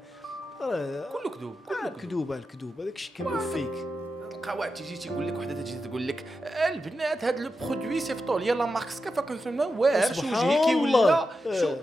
كله كذوب آه، كله كذوب كذوبه الكذوب هذاك الشيء كامل فيك القواعد تيجي تيقول لك وحدة تجي تقول لك البنات هاد لو برودوي صيفطوا لي لا مارك سكافا كنسميو واه شو سبحان وجهي كي الله. ولا شو آه.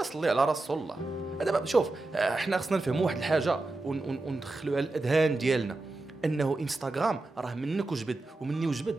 آه، صلي على رسول الله دابا شوف آه، إحنا خصنا نفهموا واحد الحاجة ون- ون- وندخلوها الأذهان ديالنا أنه إنستغرام راه منك وجبد ومني وجبد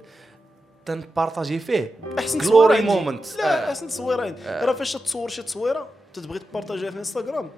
تنبارطاجي فيه احسن تصويره moments. لا آه. أحسن تصويره. آه. راه فاش تصور شي تصويرة تتبغي تبارطاجيها في إنستغرام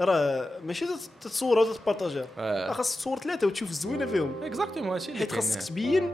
راه ماشي تت- تتصورها وتت partager ها. آه. خاصك تصور ثلاثة وتشوف الزوينة فيهم. exactement هادشي اللي حيت. خاصك تبين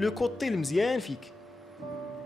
le côté المزيان فيك.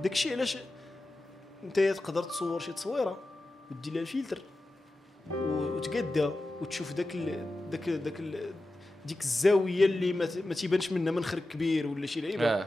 داكشي علاش انت تقدر تصور شي تصويرة ودير لها الفلتر وتقادها وتشوف داك ال... داك داك ال... ديك الزاوية اللي ما, ت... ما تيبانش منها منخر كبير ولا شي لعيبة. آه.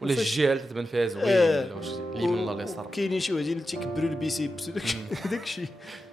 ولا الجهة اللي تبان فيها زوين آه. ولا واش اليمين ولا اليسار كاينين شي وحدين اللي تيكبروا ال biceps وداك داك الشيء آه،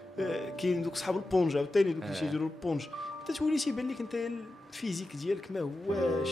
كاين دوك صحاب البونج عاوتاني دوك اللي آه. تيديروا البونج. انت تولي تيبان لك أنت ال physique ديالك ما هواش.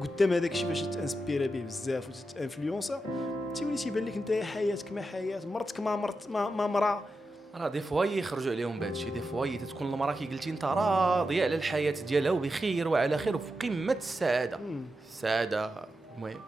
قدام هذاك الشيء باش ت inspira به بزاف وتت influença تيولي تيبان لك أنت حياتك ما حياة مرتك ما مرت ما, ما مرا. راه des fois يخرجوا عليهم بهذا الشيء des fois تكون المراه كي قلتي أنت راضية على الحياة ديالها وبخير وعلى خير وفي قمة السعادة. السعاده المهم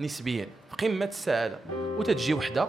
نسبيا في قمة السعادة. وتتجي وحدة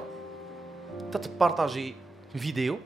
تتبارطاجي فيديو.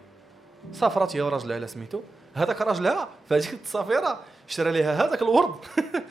سافرت هي وراجلها على سميتو. هذاك راجلها في هذيك السفيره شرى لها هذاك الورد.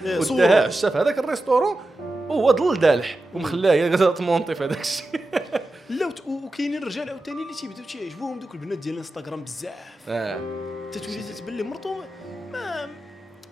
وداها. عشا في هذاك الريستورون وهو ضل دالح ومخلاها هي تمونطي في هذاك الشيء. لا وكاينين الرجال عاوتاني اللي تيبداو تيعجبوهم. دوك البنات ديال الانستغرام بزاف. آه. تتولي تتبان لي مرتو ما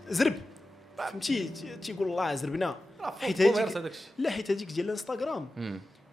زرب. فهمتي؟ تي- تيقول الله زربنا. حيت هذيك لا حيت هذيك ديال الانستغرام.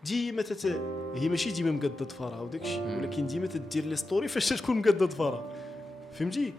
ديما تت... هي ماشي ديما مقاده ظفرها وداك الشيء. ولكن ديما تدير لي story فاش تكون مقاده ظفرها فهمتي؟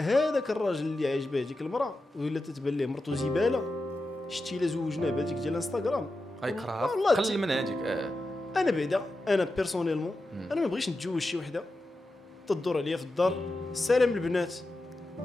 هذاك الراجل اللي عاجبه هذيك المرأة ولا تتبان ليه مرتو زبالة شتي إلا زوجنا بهذيك ديال كراها والله قلل من هذيك آه. أنا بعدا أنا personnellement. أنا ما بغيتش نتزوج شي وحدة. تدور عليا في الدار سلام البنات.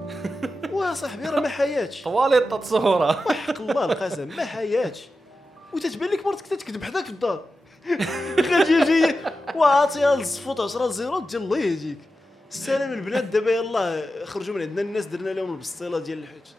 واه صاحبي راه ما حياتش. طواليط التصوره حق الله القسم ما حياتش. وتتبان لك مرتك تتكذب حداك في الدار. جي جي وعاطيها الصفوط 10 زيرو ديال الله يهديك. السلام البنات دابا يلاه خرجوا من عندنا الناس درنا لهم البسطيلة ديال الحوت.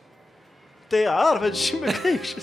انت عارف هذا الشيء ما كاينش.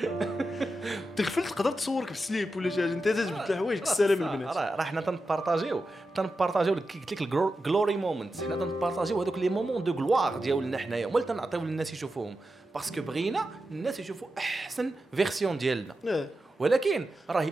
تغفل تقدر تصورك بسليب ولا شي حاجة؟ انت تجبد الحوايج السلام البنات. راه حنا تنبارطاجيو تن partager و قلت لك ال glory moment حنا تن partager و هذوك les moments de gloire ديالنا حنايا. هما اللي تنعطيو للناس يشوفوهم. parce que بغينا الناس يشوفوا أحسن version ديالنا. آه ولكن راه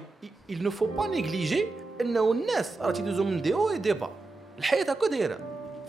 il ne faut pas négliger إنه الناس راه تيدوزو من دي أو دي با الحياة هكا دايرة.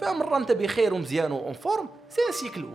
فمرة أنت بخير ومزيان en forme c'est un cycle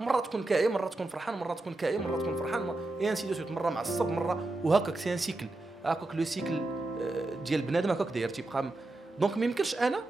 مرة تكون كاعي مرة تكون فرحان مرة تكون كاعي مرة تكون فرحان. et ainsi de suite مرة معصب مرة. وهكاك c'est un cycle. هكاك le cycle آه، ديال بنادم هكاك داير تيبقى donc ما يمكنش أنا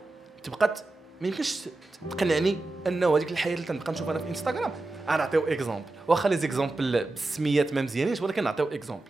تبقى ما يمكنش تقنعني أنه هذيك الحياة اللي تنبقى نشوف أنا في انستغرام أنا نعطيو exemple واخا les exemples بالسميات ما مزيانينش ولكن نعطيو exemple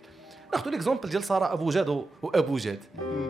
ناخذ l'exemple ديال سارة أبو جاد وأبو جاد.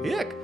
ياك؟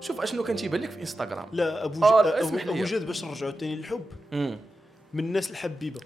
شوف أشنو كان تيبان لك في انستغرام لا أبو آه، لا، ابو. أبو جد باش نرجعوا ثاني للحب. من الناس الحبيبة.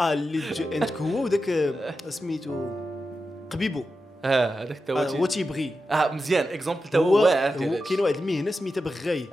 آه اللي عندك هو وداك آه، سميتو قبيبو. آه هذاك تا آه، هو تي- تيبغي. آه مزيان. exemple تا هو واعر كاين واحد المهنة سميتها بغاي.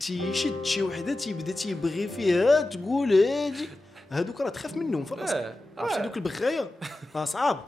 تيشد شي وحدة تيبدا تيبغي فيها تقول هادي. هادوك راه تخاف منهم في راسك آه، عرفتي آه. دوك البغاية؟ راه صعاب.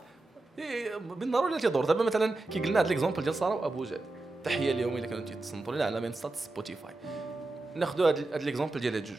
بالضروره تيدور. دابا مثلا كي قلنا هذا l'exemple ديال سارة وأبو جاد تحية لهم إلا كانوا تيتصنتوا لنا على منصه سبوتيفاي ناخذوا هذا ليكزومبل ديال هاد جوج.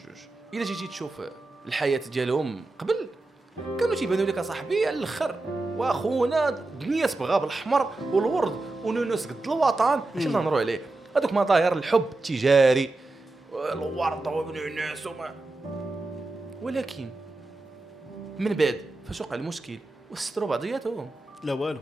إلا جيتي تشوف الحياة ديالهم قبل كانوا تيبانوا لك اصاحبي على الأخر وأخونا دنيا تبغى بالأحمر والورد ونونس قد الوطن اش نهضروا عليه. هذوك مظاهر الحب التجاري الورد والنونس وما. ولكن من بعد فاش وقع المشكل وستروا بعضياتهم. لا والو.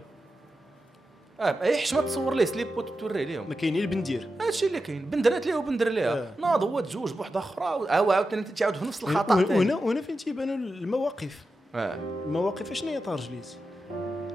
آه اي حشمه تصور ليه سليب وتوريه لهم ما كاينين البندير. هادشي اللي كاين بندرات ليه وبندر ليها. آه. ناض هو تزوج بوحدة أخرى عاود عاوتاني تعاود في نفس الخطأ. وهنا- وهنا فين تيبانوا المواقف؟ آه. المواقف شنو هي طارجليت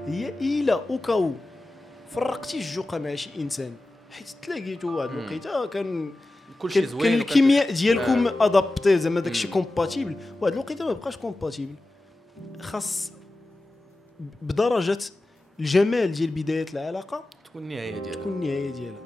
هي إلى اوكاو فرقتي الجوقة مع شي إنسان. حيت تلاقيتو واحد. الوقيتة كان شيء كان, زوين كان الكيمياء ديالكم آه. ادابتي زعما داكشي. كومباتيبل واحد الوقيتة ما بقاش كومباتيبل خاص بدرجة الجمال ديال بداية العلاقة تكون النهاية ديالها تكون النهاية ديالها.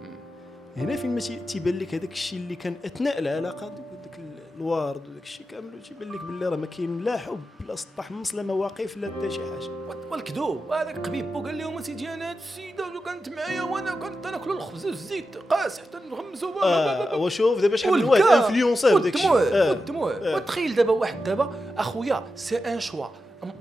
هنا فين ما تي- تيبان لك هذاك الشيء اللي كان أثناء العلاقة داك ال- الوارد وداك الشيء كامل تيبان لك باللي راه ما كاين لا حب لا سطح مص لا مواقف لا حتى شي حاجة والكذوب هذاك قبيبو قال لهم سيدي أنا هاد السيدة كانت معايا وأنا كنت ناكل الخبز والزيت قاس حتى نغمسو آه وشوف دابا شحال من واحد انفلونسور داك الشيء والدموع آه. والدموع آه. وتخيل دابا واحد دابا أخويا سي ان شوا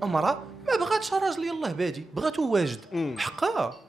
امراه ما بغاتش راجل يلاه بادي بغاتو واجد. حقها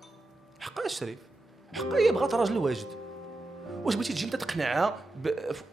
حقها الشريف حقها هي بغات راجل واجد. واش بغيتي تجي انت تقنعها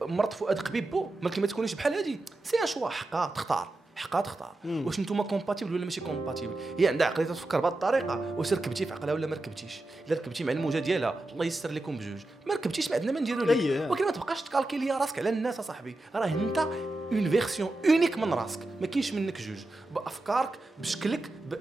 مرت فؤاد قبيبو؟ ما تكونيش بحال هادي. c'est un choix حقها تختار. حقها تختار. واش نتوما compatibles ولا ماشي compatibles هي عندها عقلية تفكر بهذه الطريقة واش ركبتي في عقلها ولا ما ركبتيش؟ إلا ركبتي مع الموجة ديالها الله يسر لكم بجوج. ما ركبتيش ما عندنا ما نديرو لك. أيه. ولكن ما تبقاش تcalquer لي راسك على الناس أصاحبي. راه أنت une version unique من راسك. ما كاينش منك جوج. بأفكارك بشكلك ب...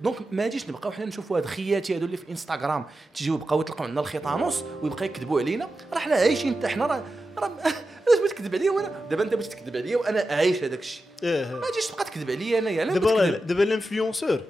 donc ما نجيش نبقاو حنا نشوفوا هاد خياتي هادو اللي في انستغرام تيجيو يبقاو يطلقوا عندنا الخيطانوس ويبقى يكذبوا علينا. راه حنا عايشين حتى حنا راه راه علاش بغيت تكذب عليا وأنا دابا انت بغيت تكذب عليا وأنا عايش هذاك الشيء. آه ما تجيش تبقى تكذب عليا أنايا دابا دابا الانفلونسور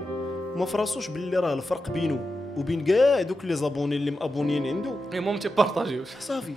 ما فراسوش باللي راه الفرق بينه وبين كاع دوك لي زابوني اللي مابونيين عنده المهم تيبارطاجيوش صافي.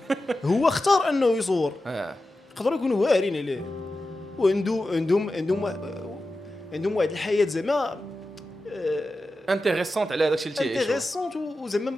هو اختار أنه يصور آه. يقدروا يكونوا واعرين عليه. وعنده عندهم عندهم عندهم واحد الحياة زعما انتيريسونت على هذاك الشيء اللي تيعيشوا انتيريسونت وزعما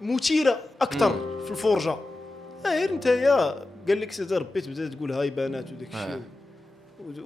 مثيرة أكثر في الفرجة. غير أنت يا قال لك سيدي ربي تبدا تقول هاي بنات وداك آه. الشيء.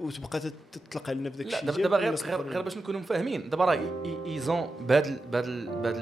وتبقى تطلق علينا في داك الشيء. دابا دابا غير غير, غير باش نكونوا مفاهمين. دابا راه ايزون بهاد بهاد بهاد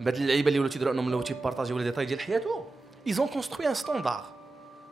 بهاد اللعيبة اللي ولاو تيديروا إنهم ولاو تيبارطاجيو لي ديتاي ديال حياته ايزون كونستروي ان ستوندار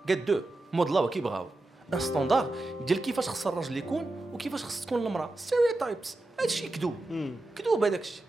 كاد دو مودلاو كيبغاو ان ستوندار ديال كيفاش خص الراجل يكون وكيفاش خص تكون المرأة. stereotypes هادشي كذوب. كذوب هذاك الشيء.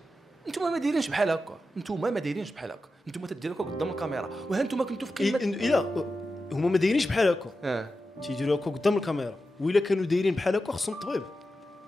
انتوما ما دايرينش بحال هكا. انتوما ما دايرينش بحال هكا. انتوما تديروا قدام الكاميرا. وها انتوما كنتوا في قمة؟ إلا هما ما دايرينش بحال هكا. آه. تيديروا هكا قدام الكاميرا. وإلا كانوا دايرين بحال هكا خصهم طبيب.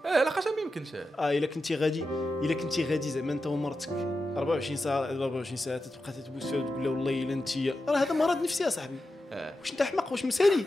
آه لاقاش ما يمكنش. آه إلا كنتي غادي إلا كنتي غادي زعما أنت ومرتك. 24 ساعة 24 ساعة تبقى تتبوس فيها وتقول لها والله إلا انت راه هذا مرض نفسي يا صاحبي. آه. واش أنت حماق واش مسالي؟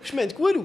واش ما عندك والو؟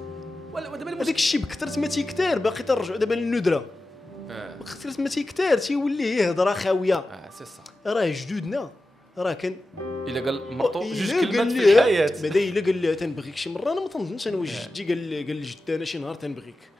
ولا ودابا هذاك المشكل الشيء بكثرت ما تيكتار باقي ترجعوا دابا للندرة. بكثرت ما تيكتار تيولي هي هضره خاويه آه c'est صح راه جدودنا. راه كان إلا قال مرتو جوج كلمات في الحياة. بعدا إلا قال لها تنبغيك شي مرة أنا ما تنظنش أنا واش آه. جدي قال قال لجدي أنا شي نهار تنبغيك.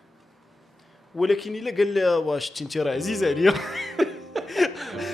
ولكن إلا قال لها واش أنت راه عزيزه عليا.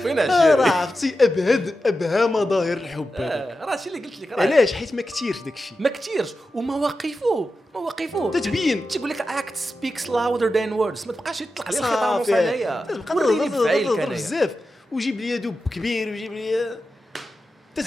فين آه، هادشي راه عرفتي أبهد أبهى مظاهر الحب. هذا آه، راه هادشي اللي قلت لك راه. علاش؟ حيت ما كثيرش داك الشيء. ما كثيرش ومواقفه مواقفه تتبين. تيقول لك act speaks louder than words. ما تبقاش يطلق عليه الخطاب صافي وصنايا تبقى تضرب بزاف. وجيب لي دب كبير وجيب لي تت...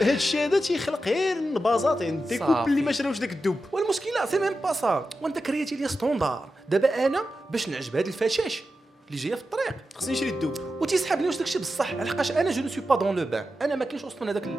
هاد الشيء هذا تيخلق غير البازات عند ديك صافي. اللي ما شراوش داك الدب والمشكلة c'est même pas ça. وأنت créer تي les standards. دابا أنا باش نعجب هاد الفشاش. اللي جاية في الطريق خصني نشري الدب وتيسحبني واش داكشي بصح لحقاش أنا je ne suis pas dans le bain أنا ما كاينش من هذاك ال...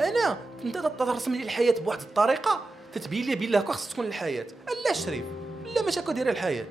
أنا أنت ترسم لي الحياة بواحد الطريقة تتبين لي هكا خص تكون الحياة. لا شريف لا ماشي هكا دايرة الحياة.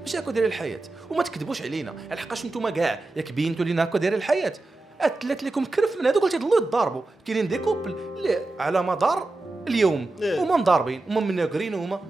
ماشي هكا دايرة الحياة. وما تكذبوش علينا. لحقاش نتوما كاع ياك بينتوا لينا هكا دايرة الحياة. أتلات لكم كرف من هذوك اللي تيضلوا يتضاربوا كاينين des couples اللي على مدار اليوم. إيه. هما مضاربين هما مناقرين هما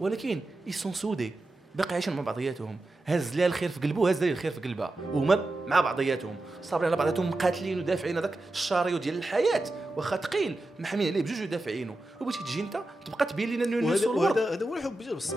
ولكن يسون سودي باقي عايشين مع بعضياتهم. هز لها الخير في قلبه هز لها الخير في قلبها. وهما مع بعضياتهم. صابرين على بعضياتهم مقاتلين ودافعين هذاك الشاريو ديال الحياة. واخا ثقيل محمين عليه بجوج ودافعينه وباش تجي انت تبقى تبين لنا انه نسو الورد. هذا هو الحب ديال بصح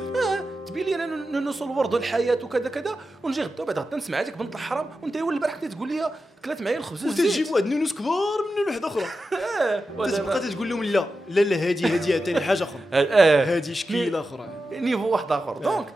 تبين لي أنا نوصل الورد والحياة وكذا كذا. ونجي غدا وبعد غدا نسمع هذيك بنت الحرام. وانت هو البارح كنت تقول لي كلات معايا الخبز وتجيب واحد النونوس كبار من واحدة أخرى تبقى تبقى تقول لهم لا لا لا هذه هذه ثاني حاجة أخرى. آه هذه شكيله أخرى نيفو واحد آخر. دونك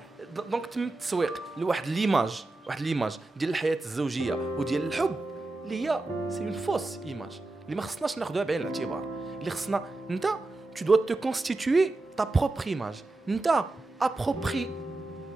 donc تم التسويق لواحد l'image واحد l'image ديال الحياة الزوجية وديال الحب اللي هي c'est une fausse image اللي ما خصناش ناخذوها بعين الاعتبار. اللي خصنا انت tu dois te constituer ta propre image. انت approprier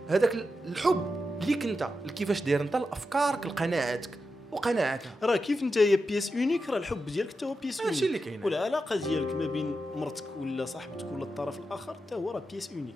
هذاك الحب ليك انت كيفاش داير انت لافكارك لقناعاتك وقناعاتها راه كيف انت هي pièce unique راه الحب ديالك حتى هو pièce unique هادشي اللي كاين. والعلاقة ديالك ما بين مرتك ولا صاحبتك ولا الطرف الآخر حتى هو راه pièce unique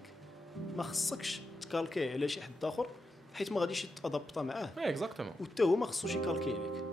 ما خصكش ت calquer على شي حد آخر حيت ما غاديش ت adapter معاه. exactement وحتى هو ما خصوش ي calquer عليك.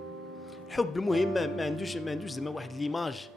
الحب المهم ما, عندوش ما عندوش زعما واحد l'image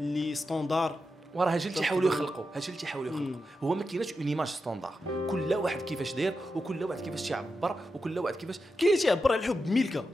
اللي standard وراه هادشي اللي تيحاولوا يخلقوا هادشي اللي تيحاولوا يخلقوا. هو ما كايناش une image standard كل واحد كيفاش داير وكل واحد كيفاش تيعبر وكل واحد كيفاش كاين اللي تيعبر على الحب ميلكا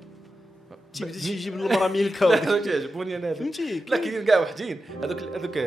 تيبدا تيجيب المراه ميلكا لا تيعجبوني أنا فهمتي؟ لا كاينين كاع وحدين. هذوك هذوك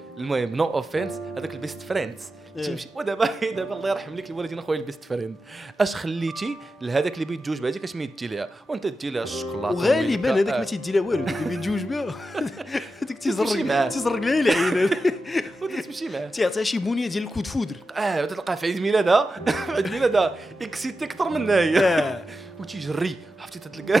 المهم نو اوفنس هذوك البيست فريندز. تيمشي ودابا دابا الله يرحم لك الوالدين اخويا البيست فريند أش خليتي لهذاك اللي بيتزوج بهذيك أش ما يدي لها وأنت تدي لها الشوكولاته وغالبا. هذاك. ما تيدي لها والو اللي بيتزوج بها. تيزرق معاه. تيزرق لها العين وانت تمشي معاه. تيعطيها شي بنيه ديال الكود فودر. آه وتلقى في عيد ميلادها في عيد ميلادها اكسيتي أكثر منها هي وتيجري. عرفتي تتلقى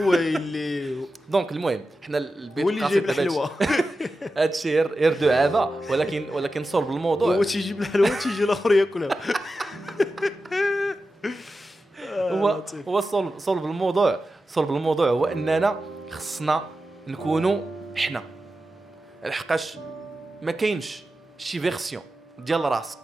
ويلي. donc المهم حنا البيت هو اللي جايب الحلوة. هادشي غير غير دعابه ولكن ولكن صلب الموضوع. هو تيجيب الحلوة تيجي الآخر ياكلها. هو هو صلب صلب الموضوع. صلب الموضوع هو إننا خصنا نكونوا حنا لحقاش ما كاينش شي version ديال راسك.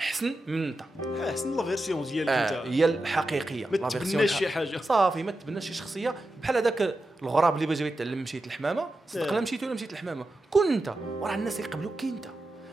احسن من انت. احسن la version ديالك آه انت. هي الحقيقية ما تبناش شي حاجة. صافي ما تبناش شي شخصية. بحال هذاك الغراب اللي باغي يتعلم مشيت الحمامه صدق آه. لا مشيت ولا مشيت الحمامه كون انت وراه الناس يقبلوك كي انت.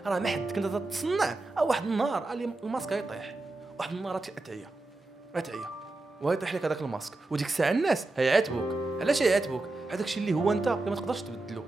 راه ما حد كنت تتصنع واحد النهار الماسك يطيح واحد النهار أتعيا. أتعيا. ويطيح لك هذاك الماسك. وديك الساعة الناس هيعاتبوك. علاش هيعاتبوك؟ هذاك الشيء اللي هو انت اللي ما تقدرش تبدلو.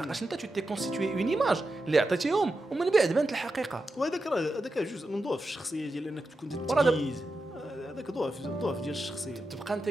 علاش انت tu t'es constitué une image اللي عطيتيهم ومن بعد بانت الحقيقة. وهذاك راه هذاك جزء من ضعف الشخصية ديال إنك تكون وراه داب- تميز. هذاك ضعف ضعف ديال الشخصية. تبقى أنت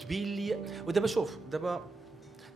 تبين لي. ودابا شوف دابا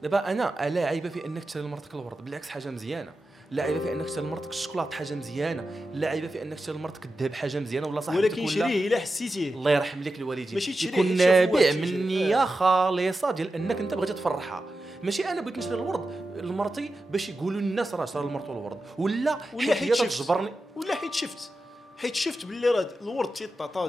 دابا أنا لا عيب في إنك تشري لمرتك الورد بالعكس حاجة مزيانة. لا عيب في إنك تشري لمرتك الشوكولات حاجة مزيانة. لا عيب في إنك تشري لمرتك الذهب حاجة مزيانة. ولا صاحبتك ولكن شريه إلا حسيتيه. الله يرحم لك الوالدين. ماشي تشريه يكون نابع من. نيه. خالصة ديال إنك أنت بغيتي تفرحها. ماشي أنا بغيت نشري الورد لمرتي باش يقولوا الناس راه شرى لمرتو الورد. ولا ولا حيت. تجبرني. ولا حيت شفت. حيت شفت باللي راه الورد تيطاطا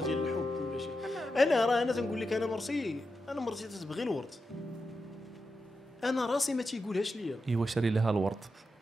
ديال الحب ولا شي أنا راه أنا تنقول لك أنا مرتي أنا مرتي تتبغي الورد. أنا راسي ما تيقولهاش ليا. ايوا شري لها الورد.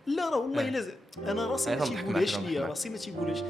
لا راه والله آه. إلا أنا راسي آه، ما غنضحك تيقولهاش ليا راسي ما تيقولهاش.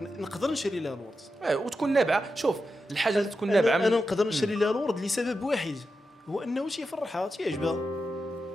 نقدر نشري لها الورد. آه، وتكون نابعة. شوف الحاجة اللي تكون أنا, نابعة أنا نقدر نشري لها الورد لسبب واحد. هو أنه تيفرحها تيعجبها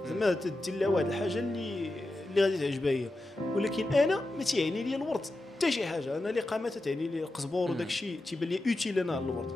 زعما تدير لها واحد الحاجة اللي اللي غادي تعجبها هي. ولكن أنا ما تيعني لي الورد حتى شي حاجة. أنا الاقامه تعني لي القزبور وداك الشيء تيبان لي utile أنا الورد.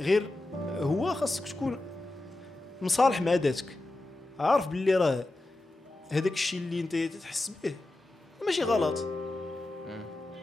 غير هو خاصك تكون مصالح مع ذاتك. عارف باللي راه هذاك الشيء اللي أنت تحس به ماشي غلط.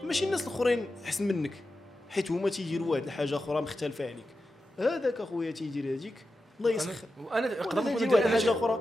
ماشي الناس الأخرين احسن منك. حيت هما تيديروا واحد الحاجة أخرى مختلفة عليك. هذاك أخويا تيدير هذيك. الله يسخر. أنا أنا نقدر نقدر نقول ندير واحد أنا الحاجة شي- أخرى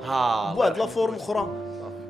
بواحد لا. forme أخرى.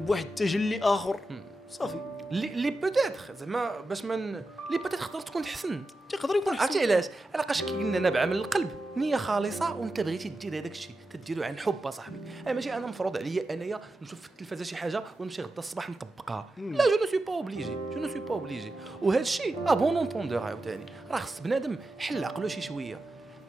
بواحد التجلي آخر. صافي. اللي اللي peut-être زعما باش من اللي peut-être تقدر تكون حسن. تيقدر يكون عرفتي حسن. علاش؟ علاش كي قلنا نابعة من القلب. نية خالصة وانت بغيتي دير هذاك الشيء. تديرو عن حب اصاحبي أنا ماشي أنا مفروض عليا أنايا نشوف في التلفازة شي حاجة ونمشي غدا الصباح نطبقها مم. لا je ne suis pas obligé je ne suis pas obligé وهذا الشيء à bon entendeur عاوتاني. راه خص بنادم حل عقلو شي شوية.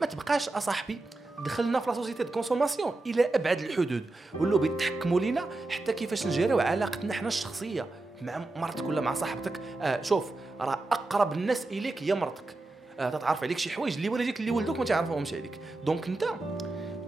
ما تبقاش اصاحبي دخلنا في la société de consommation. إلى أبعد الحدود. ولاو بيتحكموا لينا حتى كيفاش نجريو علاقتنا حنا الشخصية. مع مرتك ولا مع صاحبتك. آه شوف راه أقرب الناس إليك هي مرتك. آه تتعرف عليك شي حوايج. اللي والديك اللي ولدوك ما تعرفهمش عليك. donc أنت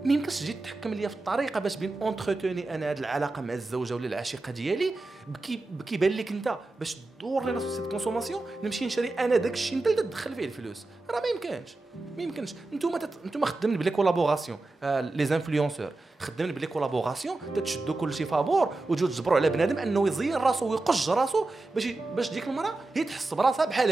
ما يمكنش تجي تحكم ليا في الطريقة باش bien entretenir أنا هذه العلاقة مع الزوجة ولا العشيقة ديالي بكي لك أنت باش تدور لنا société consommation نمشي نشري أنا داك الشيء أنت اللي تدخل فيه الفلوس. راه ما يمكنش ما يمكنش. انتوما تت... انتوما خدامين ب les collaborations آه les influenceurs خدامين ب les collaborations تتشدوا كل شيء فابور وتجوا تجبروا على بنادم أنه يزين راسو ويقج راسو باش باش ديك المرأة هي تحس براسها بحال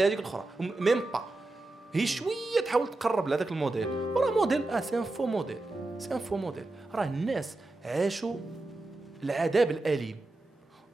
هذيك الأخرى. même pas هي شوية تحاول تقرب لهذاك الموديل. وراه موديل آه c'est un faux modèle c'est un faux modèle راه الناس عاشوا العذاب الأليم.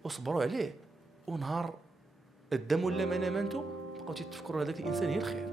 وصبروا عليه. ونهار الدم ولا ما نامنتو بقاو تيتفكروا هذاك الإنسان هي الخير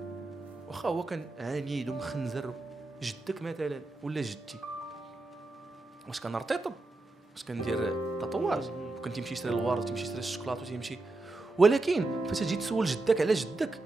واخا هو كان عنيد ومخنزر. جدك مثلا ولا جدتي؟ واش كان رطيطب؟ واش كندير تطواج؟ كنت تمشي تشري الورد تمشي تشري الشوكولاط وتمشي ولكن فاش تجي تسول جدك على جدك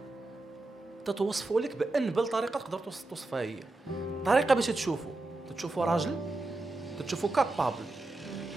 تتوصفوا لك بانبل طريقة تقدر توصف- توصفها هي. طريقة باش تشوفوا. تشوفوا راجل تشوفوا كابابل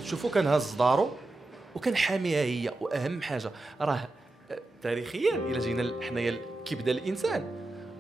تشوفوا كان هز دارو وكان حاميها هي. وأهم حاجة راه آه، تاريخيا إلى جينا حنايا كي بدا الإنسان.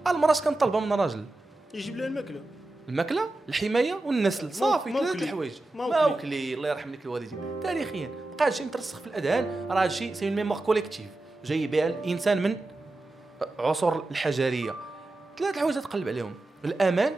المرأة كان طالبة من الراجل؟ يجيب لها الماكلة. الماكلة الحماية والنسل. صافي. ثلاث الحوايج. موكلي الله يرحم لك الوالدين. تاريخيا. بقى هادشي مترسخ في الأذهان راه هادشي c'est mémoire collective جاي بها الإنسان من عصور الحجرية. ثلاث الحوايج تقلب عليهم. الأمان.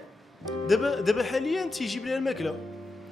دابا دابا حاليا تيجيب لها الماكلة.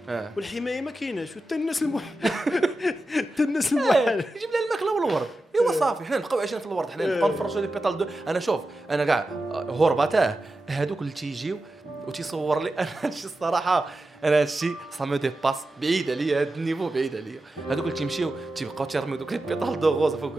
آه. والحماية ما كايناش وحتى الناس المح حتى الناس آه، المحال. يجيب لها الماكلة والورد. أيوا صافي حنا نبقاو عايشين في الورد. حنا نبقاو آه. نفرجوا les pétales de. أنا شوف أنا كاع هربتاه. هادوك اللي تيجيو وتيصور لي. أنا هادشي الصراحة أنا هادشي ça me dépasse بعيد عليا هاد ال niveau بعيد عليا. هادوك اللي تيمشيو تيبقاو تيرميو دوك les pétales de rose فوق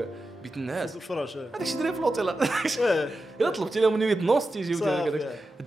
بيت الناس. الفراش. هذاك الشيء دري في الأوتيل. آه. إلا طلبتي لهم نويد نص تيجيو.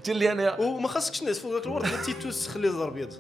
دير لي أنا وما خاصكش تنعس فوق ذاك الورد لا تيتوس خلي زهر ابيض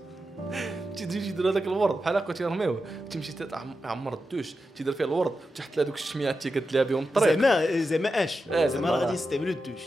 تيجي يدير هذاك الورد بحال هكا تيرميوه تيمشي تعمر الدوش تيدير فيه الورد تحت له هذوك الشميات تيقد لها بهم الطريق. زعما زعما اش؟ آه، زعما. غادي نستعملوا الدوش.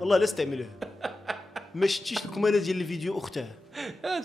والله لا استعملوه. ما شفتيش الكمالة ديال الفيديو اختها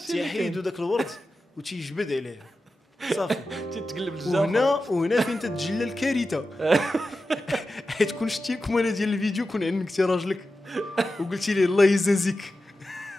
تيحيدوا ذاك الورد وتيجبد عليه. صافي. كاين. تيتقلب الجامع وهنا وهنا فين تتجلى الكارثة. حيت كون شتي الكمالة ديال الفيديو كون عنكتي راجلك. وقلتي ليه الله يجازيك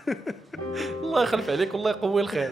الله يخلف عليك والله يقوي الخير.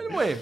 المهم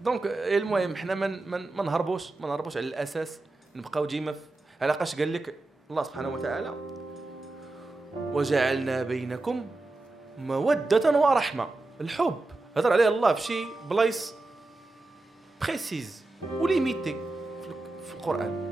donc المهم حنا ما ما نهربوش ما نهربوش على الأساس. نبقاو ديما علاقاش قال لك الله سبحانه وتعالى وجعلنا بينكم مودة ورحمة. الحب هضر عليه الله في شي بلايص précises و limitées في القرآن.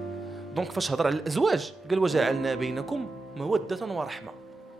donc فاش هضر على الأزواج قال وجعلنا بينكم مودة ورحمة.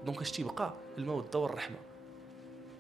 donc اش تيبقى؟ المودة والرحمة.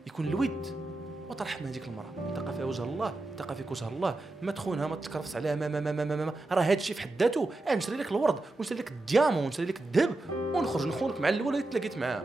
يكون الود. وترحم هذيك المرأة. تلقى فيها وجه الله تلقى فيك وجه الله. ما تخونها ما تكرفس عليها ما ما ما ما, ما, ما. راه هذا الشيء في حد ذاته. آه نشري لك الورد ونشري لك الديامون ونشري لك الذهب ونخرج نخونك مع الأول اللي تلاقيت معاه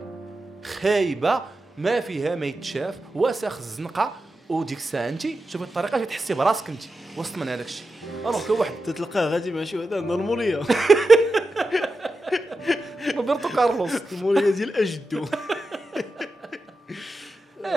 خايبة ما فيها ما يتشاف. وسخ الزنقة. وديك الساعة انت شوفي الطريقة اللي تحسي براسك انت. وسط من هذاك الشيء. ألوغ كو واحد تتلقاه غادي مع شي وحده نورمالية. روبرتو كارلوس. الموليه ديال أجدو.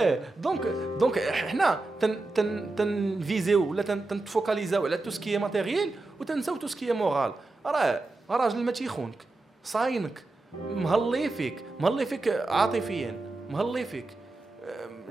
إيه دونك دونك حنا تن تن تنفيزيو ولا تن تنفوكاليزاو على تو سكي ماتيريال وتنساو تو سكي مورال راه راجل ما تيخونك صاينك مهلي فيك مهلي فيك عاطفيا مهلي فيك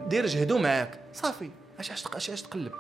دير جهدو معاك صافي اش اش عاش تقلب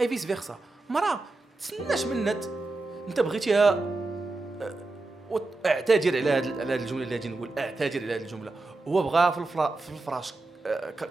et vice versa مرا تسناش ت- انت بغيتيها اعتذر على هاد الجمله اللي غادي نقول اعتذر على هاد الجمله هو بغى في الفرا في الفراش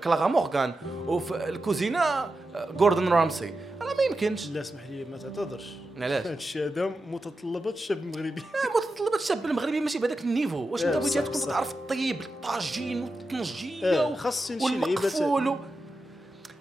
Clara Morgane وفي الكوزينة آه، جوردن رامسي راه ما يمكنش. لا اسمح لي ما تعتذرش. علاش؟ هاد الشيء هذا متطلبات الشاب المغربي. متطلبات الشاب المغربي ماشي بهذاك ال niveau. واش أنت آه، بغيتي تكون. تعرف الطيب الطاجين والطنجيه آه، والمقفول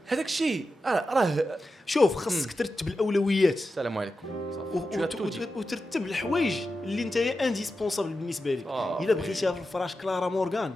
هذاك الشيء آه، راه شوف خاصك ترتب الأولويات. السلام عليكم. وترتب الحوايج اللي انت indispensable بالنسبة لك. آه. إلا بغيتيها في الفراش كلارا مورغان.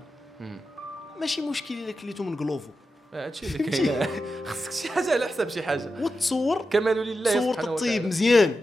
ماشي مشكل إلا كليتو من Glovo آه، هادشي اللي كاين. خصك شي حاجة على حساب شي حاجة. وتصور كمال لله تصور الطيب. مزيان.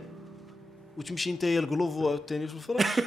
وتمشي انت ال Glovo عاوتاني في الفراش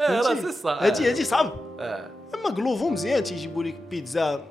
آه، راه؟ سي صا هادي هادي صعب. آه. أما Glovo مزيان تيجيبوا لك بيتزا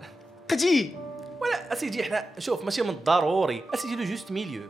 قدي ولا أسيدي حنا شوف ماشي من الضروري. أسيدي le juste milieu.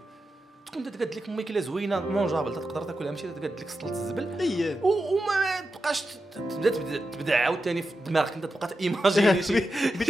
تكون تقاد لك ماكله زوينه mangeable تقدر تاكلها ماشي تقاد لك سلطه الزبل اييه وما تبقاش تبدا تبدا عاوتاني في دماغك انت تبقى تا imaginer شي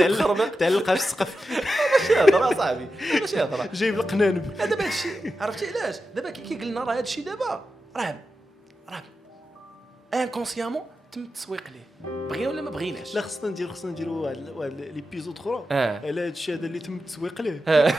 تخربق تعلقها في السقف ماشي هضره صاحبي ماشي هضره جايب القنانب دابا هادشي عرفتي علاش دابا كي كي قلنا راه هادشي دابا راه راه inconsciemment تم التسويق ليه بغينا ولا ما بغيناش لا خصنا ندير خصنا نديروا واحد l'épisode أخرى آه على هاد الشيء هذا اللي تم التسويق ليه آه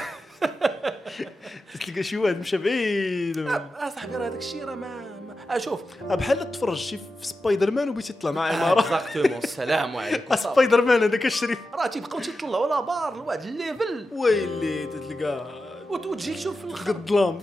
تلقى شي واحد مشى بعيد آه، صاحبي راه داك الشيء راه ما ما- آه شوف آه، بحال تفرج شي في سبايدر مان وبغيتي تطلع مع عمارة. exactement السلام عليكم. آه، سبايدر مان هذاك الشريف. راه تيبقاو تيطلعوا la barre لواحد ال level. ويلي تتلقى. وت- وتجي تشوف في الظلام.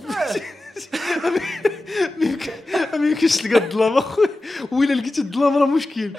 ما يمكن- ما يمكنش تلقى الظلام أخويا. ويلا لقيتي الظلام راه مشكل.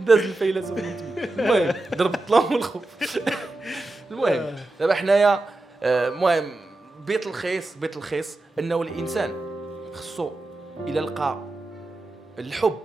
داز الفيلسوف من تما المهم ضرب الظلام والخوف. المهم دابا حنايا آه، المهم بيت الخيس بيت الخيس أنه الإنسان خصو إلى لقى الحب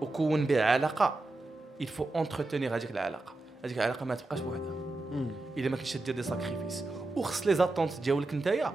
وكون به علاقه il faut entretenir هذيك العلاقة. هذيك العلاقة ما تبقاش بوحدها. الا ما كنتش دير des sacrifices. وخص les attentes ديالك نتايا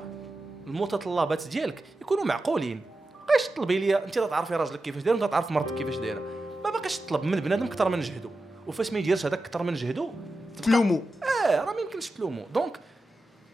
المتطلبات ديالك يكونوا معقولين. بقاش تطلبي لي انت تعرفي راجلك كيفاش داير وأنت تعرف مرتك كيفاش دايرة. ما باقاش تطلب من بنادم أكثر من جهدو وفاش ما يديرش هذاك أكثر من جهدو تلومو آه راه ما يمكنش تلومو donc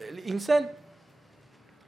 الإنسان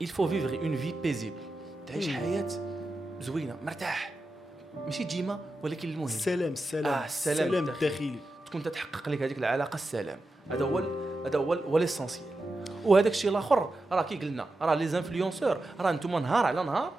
il faut vivre une vie paisible. تعيش. حياة زوينة مرتاح. ماشي ديما ولكن المهم. السلام السلام آه، السلام السلام الداخلي. تكون تتحقق لك هذيك العلاقة السلام. هذا هو هذا هو هو l'essentiel وهذاك الشيء الآخر راه كي قلنا راه les influenceurs راه أنتم نهار على نهار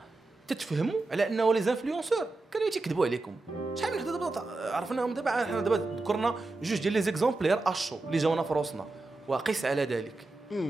تتفهموا على انه les influenceurs. كانوا تيكذبوا عليكم. شحال من حدا دابا عرفناهم دابا؟ حنا دابا ذكرنا جوج ديال les exemplaires اشو اللي جاونا في روسنا وقس على ذلك.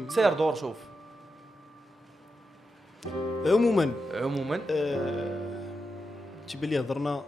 سير دور شوف. عموما عموما. آه، تيبان لي هضرنا؟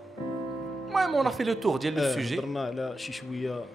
المهم on fait le tour ديال le آه، sujet هضرنا على شي شوية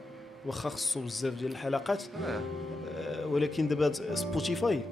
واخا خصو بزاف ديال الحلقات. آه. آه، ولكن دابا Spotify.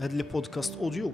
هاد les podcasts audio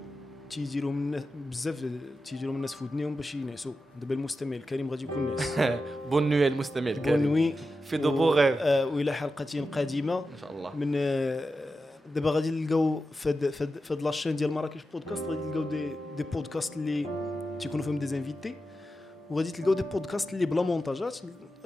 تيديروا من بزاف تيديروا من الناس في ودنيهم باش ينعسوا. دابا المستمع الكريم غادي يكون ناس bonne nuit المستمع الكريم. bonne nuit fais de beaux rêves آه، وإلى حلقة قادمة. إن شاء الله. من آه، دابا غادي نلقاو فهاد فهاد فهاد la chaîne ديال مراكش بودكاست غادي تلقاو des des podcasts اللي تيكونوا فيهم des invités وغادي تلقاو des podcasts اللي بلا مونتاجات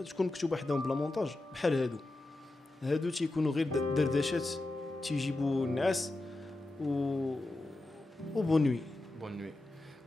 تكون مكتوبة حداهم بلا مونتاج بحال هادو. هادو تيكونوا غير دردشات تيجيبوا النعاس و و bonne nuit bon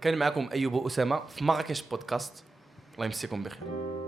كان معكم ايوب اسامه في مراكش بودكاست الله يمسيكم بخير